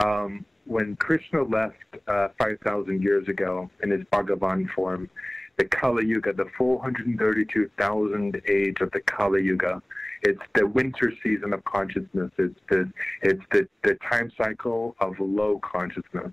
um, when Krishna left uh, 5,000 years ago in his Bhagavan form, the Kali Yuga, the 432,000 age of the Kali Yuga. It's the winter season of consciousness. It's the it's the, the time cycle of low consciousness.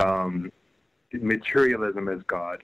Um, materialism is God,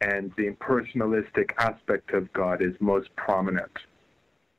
and the impersonalistic aspect of God is most prominent.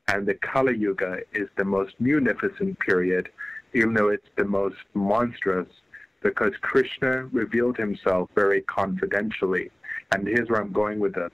And the Kali Yuga is the most munificent period, even though it's the most monstrous, because Krishna revealed himself very confidentially. And here's where I'm going with this.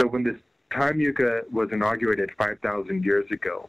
So when this Time Yuga was inaugurated 5,000 years ago,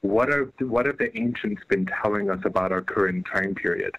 what, are, what have the ancients been telling us about our current time period?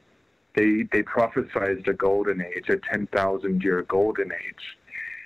They, they prophesied a golden age, a 10,000 year golden age.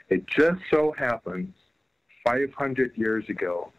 It just so happens 500 years ago,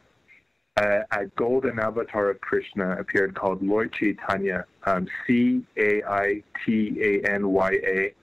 a golden avatar of Krishna appeared called Lord Chaitanya, um, C A I T A N Y A.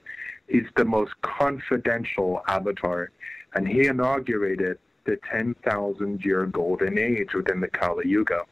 He's the most confidential avatar, and he inaugurated the 10,000 year golden age within the Kali Yuga.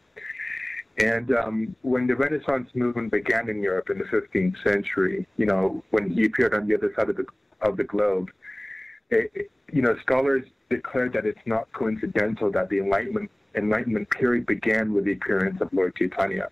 And um, when the Renaissance movement began in Europe in the 15th century, you know, when he appeared on the other side of the of the globe, it, you know, scholars declared that it's not coincidental that the Enlightenment Enlightenment period began with the appearance of Lord Chaitanya.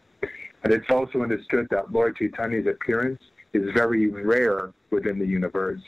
And it's also understood that Lord Chaitanya's appearance is very rare within the universe.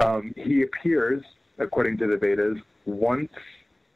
Um, he appears, according to the Vedas, once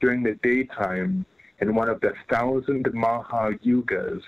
during the daytime in one of the thousand Mahayugas,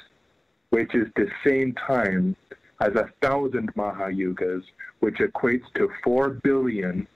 which is the same time as a thousand Mahayugas, which equates to 4 billion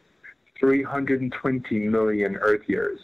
320 million Earth years,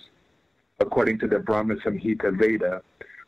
according to the Brahma Samhita Veda,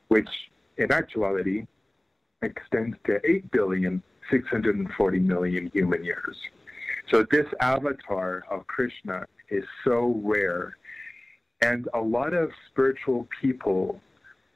which in actuality extends to 8 billion 640 million human years. So this avatar of Krishna is so rare. And a lot of spiritual people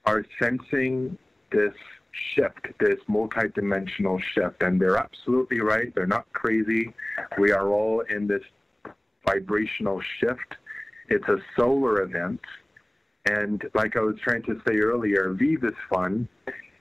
are sensing this shift, this multidimensional shift. And they're absolutely right. They're not crazy. We are all in this vibrational shift. It's a solar event. And like I was trying to say earlier, Vivasvan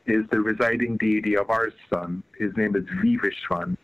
is the residing deity of our sun. His name is Vivasvan.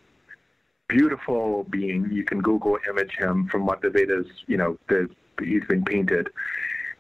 Beautiful being. You can Google image him from what the Vedas, you know, the, he's been painted.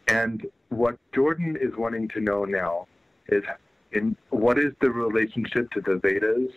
And what Jordan is wanting to know now is in what is the relationship to the Vedas,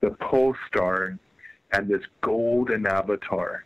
the pole star, and this golden avatar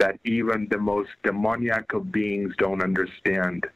that even the most demoniac of beings don't understand,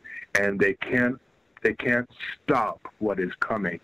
and they can't they can't stop what is coming.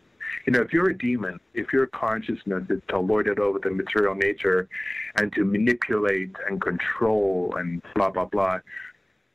You know, if you're a demon, if your consciousness is to lord it over the material nature and to manipulate and control and blah blah blah,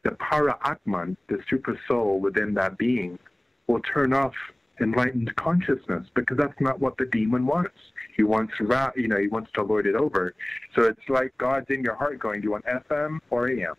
the para atman, the super soul within that being, will turn off enlightened consciousness because that's not what the demon wants. He wants ra- you know, he wants to lord it over. So it's like God's in your heart going, Do you want FM or AM?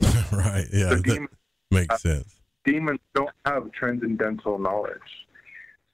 right, yeah. So that demon- makes uh, sense. demons don't have transcendental knowledge.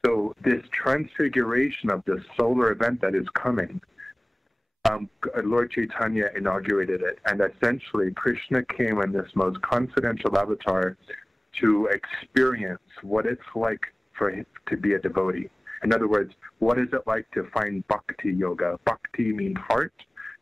So this transfiguration of the solar event that is coming, um, Lord Chaitanya inaugurated it, and essentially Krishna came in this most confidential avatar to experience what it's like for him to be a devotee. In other words, what is it like to find bhakti yoga? Bhakti means heart.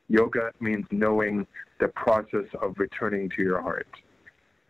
Yoga means knowing the process of returning to your heart.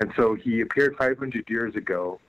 And so he appeared 500 years ago,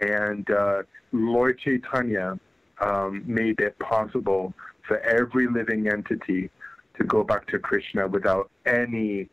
and uh, Lord Chaitanya um, made it possible for every living entity to go back to Krishna without any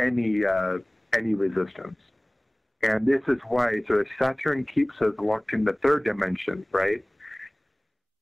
any uh, any resistance. And this is why. So if Saturn keeps us locked in the third dimension, right?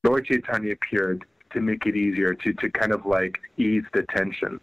Lord Chaitanya appeared to make it easier to to kind of like ease the tension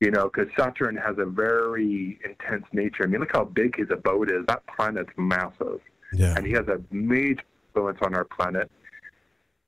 you know, because Saturn has a very intense nature. I mean, look how big his abode is. That planet's massive. Yeah. And he has a major influence on our planet.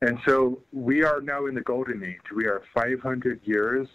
And so we are now in the golden age. We are 500 years,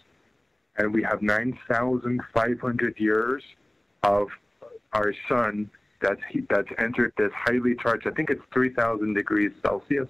and we have 9,500 years of our sun that's, that's entered this highly charged, I think it's 3,000 degrees Celsius,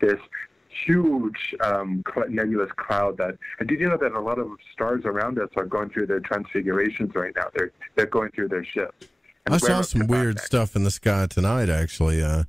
this huge um, nebulous cloud that. And did you know that a lot of stars around us are going through their transfigurations right now? They're they're going through their shifts. I saw some weird stuff in the sky tonight, actually. Uh,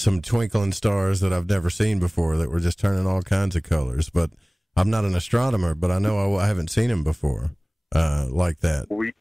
some twinkling stars that I've never seen before that were just turning all kinds of colors. But I'm not an astronomer, but I know I, I haven't seen them before. uh, like that? We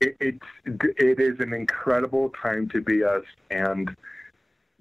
it, it's it is an incredible time to be us, and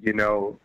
you know,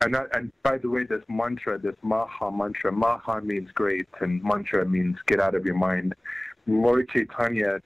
and and by the way, this mantra, this Maha mantra, Maha means great, and mantra means get out of your mind. Lord Chaitanya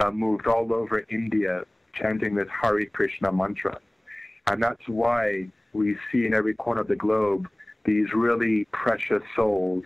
uh, moved all over India chanting this Hare Krishna mantra, and that's why we see in every corner of the globe these really precious souls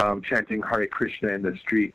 um, chanting Hare Krishna in the street.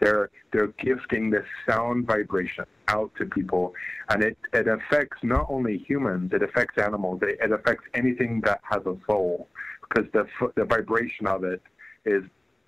They're they're gifting this sound vibration out to people, and it, it affects not only humans, it affects animals, it, it affects anything that has a soul, because the the vibration of it is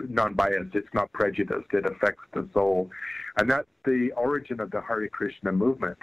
non-biased, it's not prejudiced, it affects the soul, and that's the origin of the Hare Krishna movement.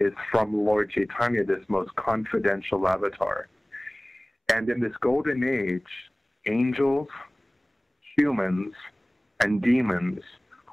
Is from Lord Chaitanya, this most confidential avatar. And in this golden age, angels, humans, and demons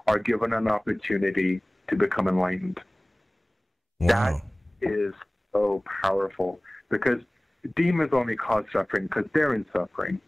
are given an opportunity to become enlightened. Wow. That is so powerful because demons only cause suffering because they're in suffering.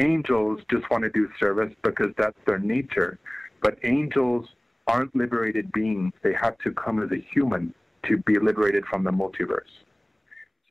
Angels just want to do service because that's their nature. But angels aren't liberated beings. They have to come as a human to be liberated from the multiverse.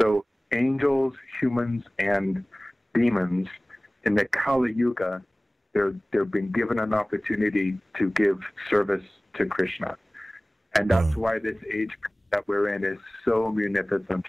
So angels, humans, and demons in the Kali Yuga, they're they're being given an opportunity to give service to Krishna, and that's why this age that we're in is so munificent.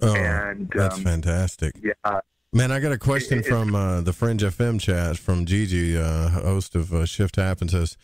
Oh, and that's um, fantastic. Yeah, Man, I got a question It- it- from uh, the Fringe FM chat from Gigi, uh, host of uh, Shift Happens. Says,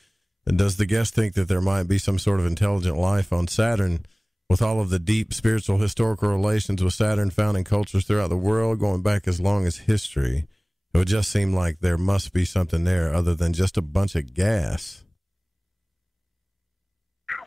does the guest think that there might be some sort of intelligent life on Saturn with all of the deep spiritual historical relations with Saturn found in cultures throughout the world going back as long as history? It would just seem like there must be something there other than just a bunch of gas.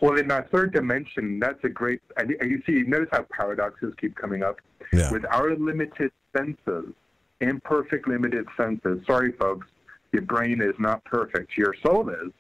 Well, in that third dimension, that's a great. And you- and you see, notice how paradoxes keep coming up. Yeah. With our limited senses, imperfect limited senses. Sorry, folks, your brain is not perfect. Your soul is.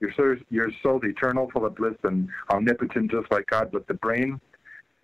Your soul, your soul's eternal, full of bliss, and omnipotent, just like God. But the brain,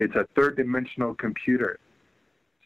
it's a third dimensional computer.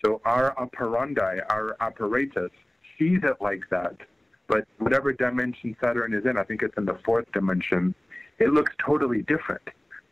So our operandi, our apparatus, sees it like that. But whatever dimension Saturn is in, I think it's in the fourth dimension, it looks totally different.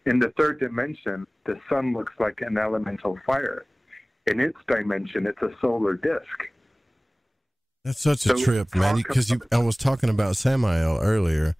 In the third dimension, the sun looks like an elemental fire. In its dimension, it's a solar disk. That's such a So trip, man. Because I was talking about Samael earlier,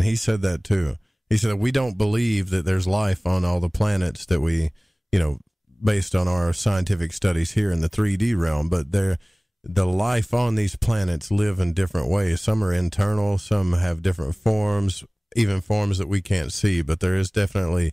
and he said that too. He said that we don't believe that there's life on all the planets that we, you know, based on our scientific studies here in the 3D realm, but there, the life on these planets live in different ways. Some are internal, some have different forms, even forms that we can't see. But there is definitely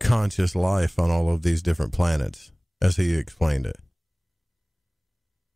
conscious life on all of these different planets, as he explained it.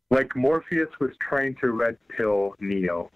Like Morpheus was trying to red pill Neo.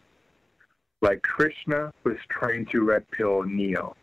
Like Krishna was trying to red pill Neo.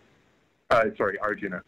Uh, sorry, Arjuna.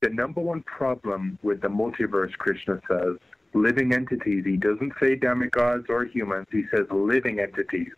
The number one problem with the multiverse, Krishna says, living entities. He doesn't say demigods or humans. He says living entities,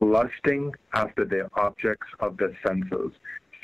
lusting after the objects of the senses,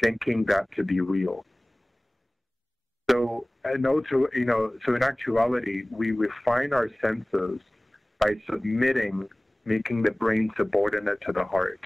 thinking that to be real. So, and also, you know, so in actuality, we refine our senses by submitting, making the brain subordinate to the heart.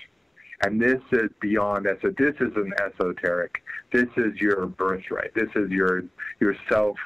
And this is beyond eso. This is an esoteric. This is your birthright. This is your your self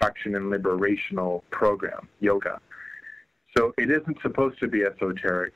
faction and liberational program, yoga. So it isn't supposed to be esoteric,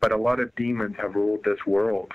but a lot of demons have ruled this world,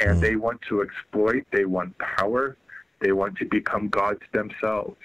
and hmm. they want to exploit. They want power. They want to become gods themselves.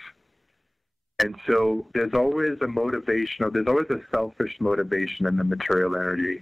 And so there's always a motivation, or there's always a selfish motivation in the material energy.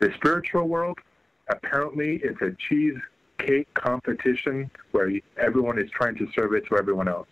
The spiritual world, apparently, it's a cheesecake competition where everyone is trying to serve it to everyone else.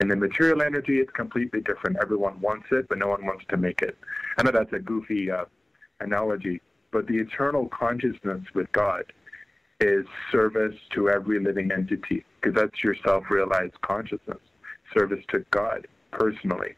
In the material energy, it's completely different. Everyone wants it, but no one wants to make it. I know that's a goofy uh, analogy, but the eternal consciousness with God is service to every living entity, because that's your self-realized consciousness, service to God personally.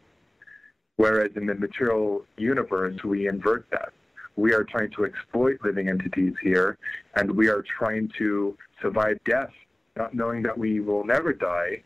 Whereas in the material universe, we invert that. We are trying to exploit living entities here, and we are trying to survive death, not knowing that we will never die,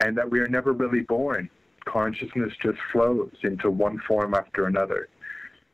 and that we are never really born. Consciousness just flows into one form after another.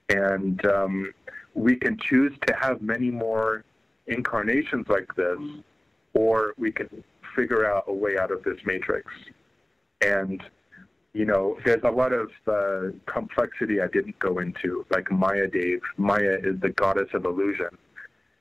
And um, we can choose to have many more incarnations like this, or we can figure out a way out of this matrix. And you know, there's a lot of uh, complexity I didn't go into, like Maya Devi. Maya is the goddess of illusion,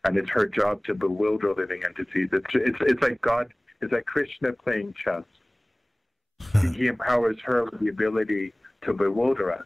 and it's her job to bewilder living entities. It's it's it's like God, it's like Krishna playing chess. he empowers her with the ability to bewilder us.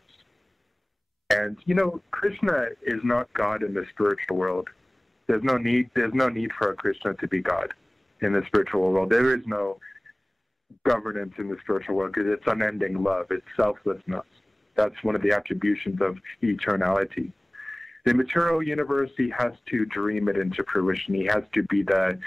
And you know, Krishna is not God in the spiritual world. There's no need. There's no need for a Krishna to be God in the spiritual world. There is no governance in the spiritual world because it's unending love. It's selflessness. That's one of the attributions of eternality. The material universe, he has to dream it into fruition. He has to be the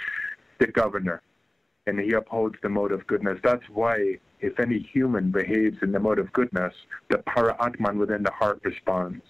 the governor, and he upholds the mode of goodness. That's why, if any human behaves in the mode of goodness, the para atman within the heart responds.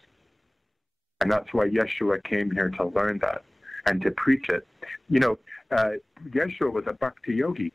And that's why Yeshua came here to learn that and to preach it. You know, uh, Yeshua was a bhakti yogi.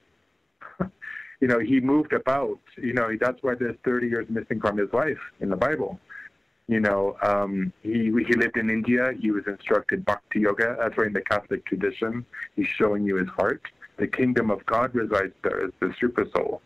You know, he moved about. You know, that's why there's 30 years missing from his life in the Bible. You know, um, he he lived in India. He was instructed bhakti yoga. That's why in the Catholic tradition, he's showing you his heart. The kingdom of God resides there as the super soul.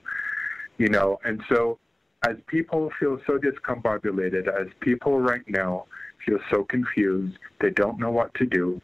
You know, and so as people feel so discombobulated, as people right now feel so confused, they don't know what to do.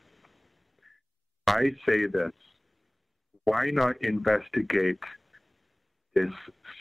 I say this: Why not investigate this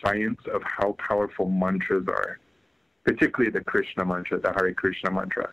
science of how powerful mantras are, particularly the Krishna mantra, the Hare Krishna mantra.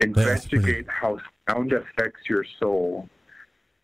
Investigate how sound affects your soul,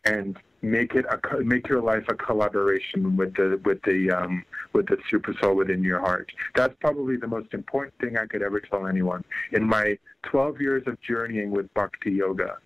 and make it a make your life a collaboration with the with the um, with the super soul within your heart. That's probably the most important thing I could ever tell anyone. In my 12 years of journeying with Bhakti Yoga,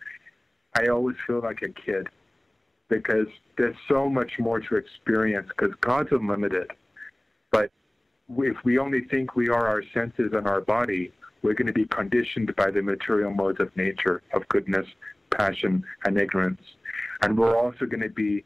I always feel like a kid because there's so much more to experience because God's unlimited. But if we only think we are our senses and our body, we're going to be conditioned by the material modes of nature, of goodness, passion, and ignorance. And we're also going to be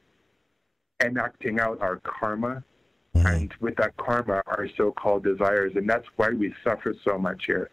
enacting out our karma, and with that karma, our so called desires. And that's why we suffer so much here.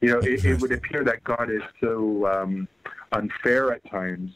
You know, it, it would appear that God is so um, unfair at times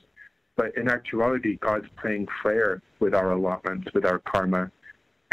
but in actuality, God's playing fair with our allotments, with our karma,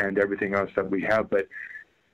and everything else that we have. But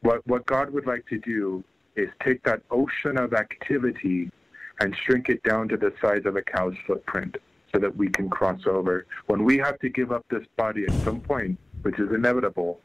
what, what God would like to do is take that ocean of activity and shrink it down to the size of a cow's footprint so that we can cross over. When we have to give up this body at some point, which is inevitable,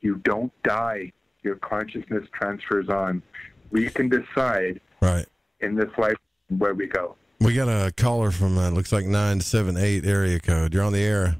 you don't die. Your consciousness transfers on. We can decide right. in this life where we go. We got a caller from uh, looks like nine seven eight area code. You're on the air.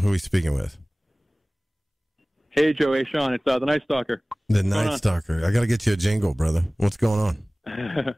Who are we speaking with? Hey Joe, hey Sean, it's uh, the Night Stalker. The Night Stalker. I got to get you a jingle, brother. What's going on?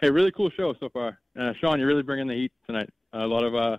hey, really cool show so far. Uh, Sean, you're really bringing the heat tonight. Uh, a lot of uh,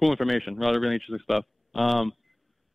cool information, a lot of really interesting stuff. Um,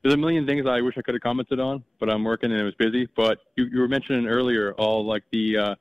there's a million things I wish I could have commented on, but I'm working and it was busy. But you, you were mentioning earlier all like the uh,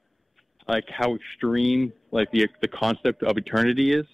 like how extreme like the the concept of eternity is,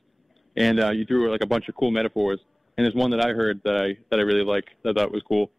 and uh, you threw like a bunch of cool metaphors. And there's one that I heard that I that I really like that I thought was cool.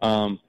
Um,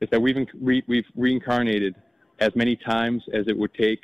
is that we've re, we've reincarnated as many times as it would take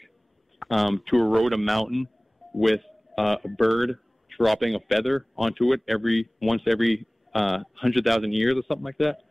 um, to erode a mountain with uh, a bird dropping a feather onto it every once every uh, hundred thousand years or something like that.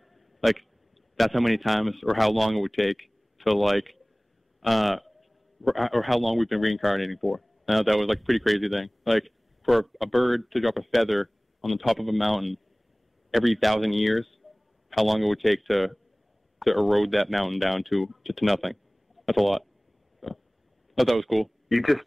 Like that's how many times or how long it would take to like uh, or how long we've been reincarnating for. Uh, that was like a pretty crazy thing. Like for a bird to drop a feather on the top of a mountain every thousand years, how long it would take to to erode that mountain down to to, to nothing. That's a lot. So, I thought that was cool. You just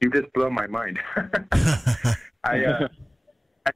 you just blow my mind. I, uh, I,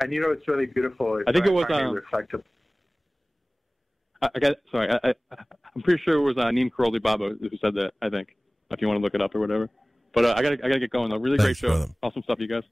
and you know it's really beautiful. I think it was um, reflective. I, I got sorry. I, I I'm pretty sure it was uh, Neem Karoli Baba who said that. I think if you want to look it up or whatever. But uh, I gotta I gotta get going though. Really Thanks, great show. Brother. Awesome stuff, you guys.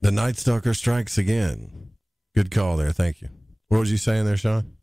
The Night Stalker strikes again. Good call there. Thank you. What was you saying there, Sean?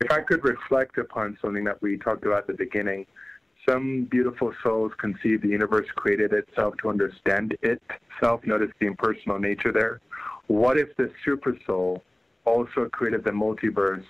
If I could reflect upon something that we talked about at the beginning, some beautiful souls conceive the universe created itself to understand itself. Notice the impersonal nature there. What if the super soul also created the multiverse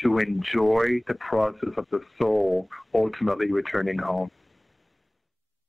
to enjoy the process of the soul ultimately returning home.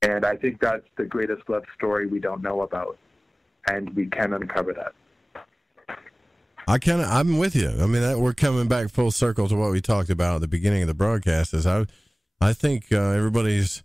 And I think that's the greatest love story we don't know about, and we can uncover that. I kind of I'm with you. I mean, that, we're coming back full circle to what we talked about at the beginning of the broadcast. Is I, I think uh, everybody's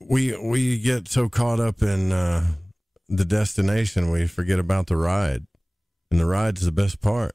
we we get so caught up in uh, the destination we forget about the ride, and the ride's the best part.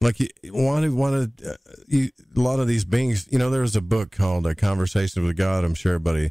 Like you want to want to, uh, you, a lot of these beings. You know, there was a book called "A Conversation with God." I'm sure everybody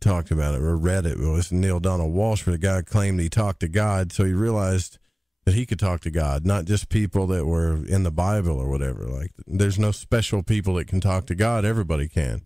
talked about it or read it. It was Neale Donald Walsch where the guy claimed he talked to God, so he realized that he could talk to God, not just people that were in the Bible or whatever. Like, there's no special people that can talk to God. Everybody can.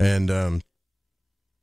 And um,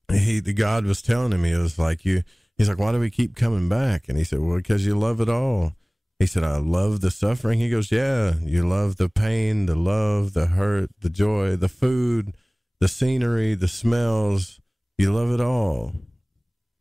he, the God was telling him, he was like, you. He's like, why do we keep coming back? And he said, well, because you love it all. He said, I love the suffering. He goes, yeah, you love the pain, the love, the hurt, the joy, the food, the scenery, the smells. You love it all.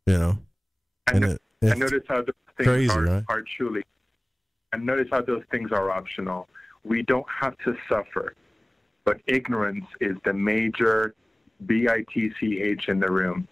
You know. And it, and notice how those things crazy, are, right? are truly, and notice how those things are optional. We don't have to suffer, but ignorance is the major B I T C H in the room.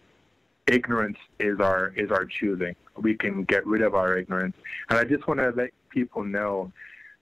Ignorance is our is our choosing. We can get rid of our ignorance, and I just want to let people know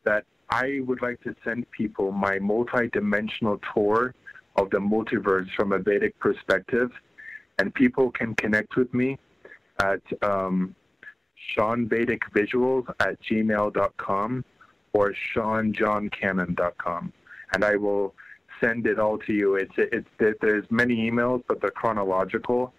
that I would like to send people my multi-dimensional tour of the multiverse from a Vedic perspective, and people can connect with me at um, seanvedicvisuals at gmail.com or seanjohncannon.com. And I will send it all to you. It's, it's, there's many emails, but they're chronological,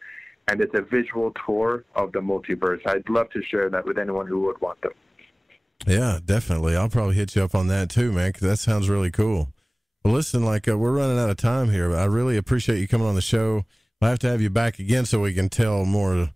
and it's a visual tour of the multiverse. I'd love to share that with anyone who would want them. Yeah, definitely. I'll probably hit you up on that too, man, because that sounds really cool. Well, listen, like uh, we're running out of time here, but I really appreciate you coming on the show. I have to have you back again so we can tell more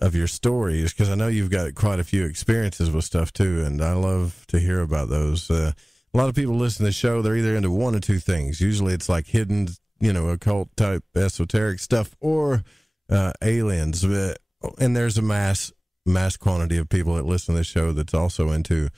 of your stories because I know you've got quite a few experiences with stuff too, and I love to hear about those. Uh, a lot of people listen to the show; they're either into one or two things. Usually, it's like hidden, you know, occult type esoteric stuff or uh, aliens. But, and there's a mass mass quantity of people that listen to the show that's also into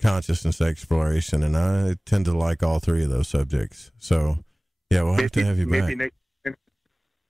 consciousness exploration, and I tend to like all three of those subjects. So, yeah, we'll have to have you back. maybe next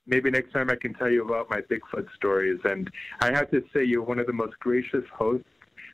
maybe next time I can tell you about my Bigfoot stories. And I have to say, you're one of the most gracious hosts.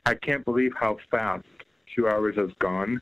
I can't believe how fast two hours has gone.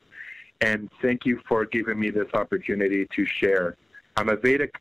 And thank you for giving me this opportunity to share. I'm a Vedic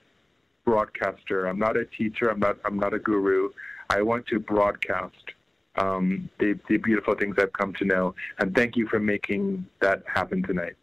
broadcaster. I'm not a teacher. I'm not. I'm not a guru. I want to broadcast um, the, the beautiful things I've come to know. And thank you for making that happen tonight.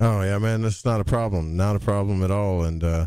Oh yeah, man, that's not a problem. Not a problem at all. And uh,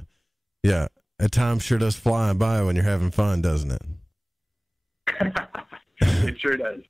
yeah, at time sure does fly by when you're having fun, doesn't it? it sure does.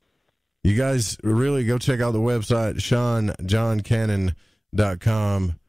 You guys really go check out the website, SeanJohnCannon.com.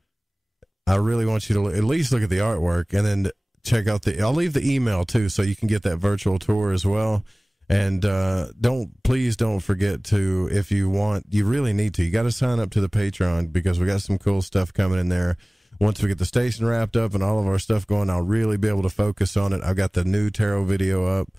I really want you to at least look at the artwork and then check out the. I'll leave the email too, so you can get that virtual tour as well. And uh, don't please don't forget to if you want, you really need to. You got to sign up to the Patreon because we got some cool stuff coming in there once we get the station wrapped up and all of our stuff going, I'll really be able to focus on it. I've got the new tarot video up.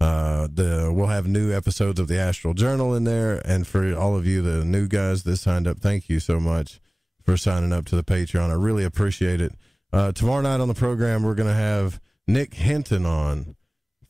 Uh, the we'll have new episodes of the Astral Journal in there, and for all of you, the new guys that signed up, thank you so much for signing up to the Patreon. I really appreciate it. Uh, tomorrow night on the program, we're going to have Nick Hinton on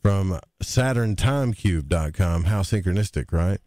from SaturnTimeCube.com. How synchronistic, right?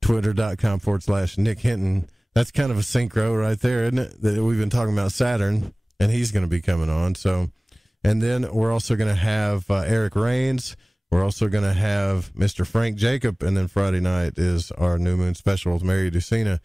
Twitter.com forward slash Nick Hinton that's kind of a synchro right there, isn't it? That we've been talking about Saturn, and he's going to be coming on. So, and then we're also going to have uh, Eric Rains. We're also going to have Mr. Frank Jacob, and then Friday night is our new moon special with Mary Ducina.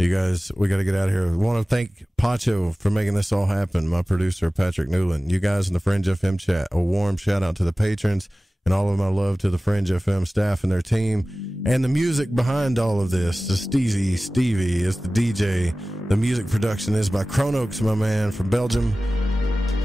You guys, we got to get out of here. I want to thank Pacho for making this all happen. My producer Patrick Newland. You guys in the Fringe FM chat. A warm shout out to the patrons and all of my love to the Fringe FM staff and their team, and the music behind all of this. The Steezy Stevie is the DJ. The music production is by Chronox, my man from Belgium.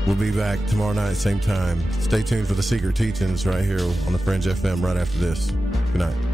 We'll be back tomorrow night, same time. Stay tuned for the Secret Teachings right here on the Fringe FM right after this. Good night.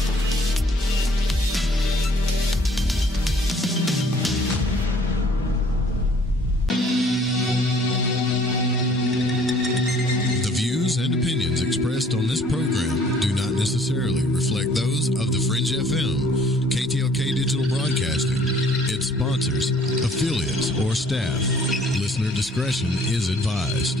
Discretion is advised.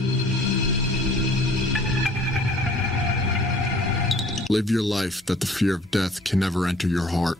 Live your life that the fear of death can never enter your heart.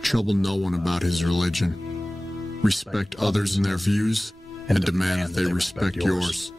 Trouble no one about his religion. Respect others and their views, and demand that they respect yours.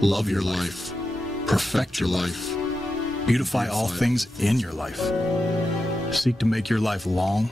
Love your life. Perfect your life. Beautify all things in your life. Seek to make your life long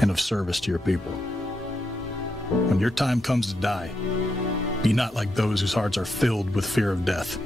and of service to your people. When your time comes to die, be not like those whose hearts are filled with fear of death,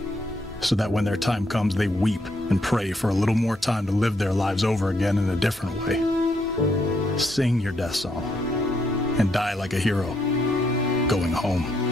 so that when their time comes, they weep and pray for a little more time to live their lives over again in a different way. Sing your death song and die like a hero, going home.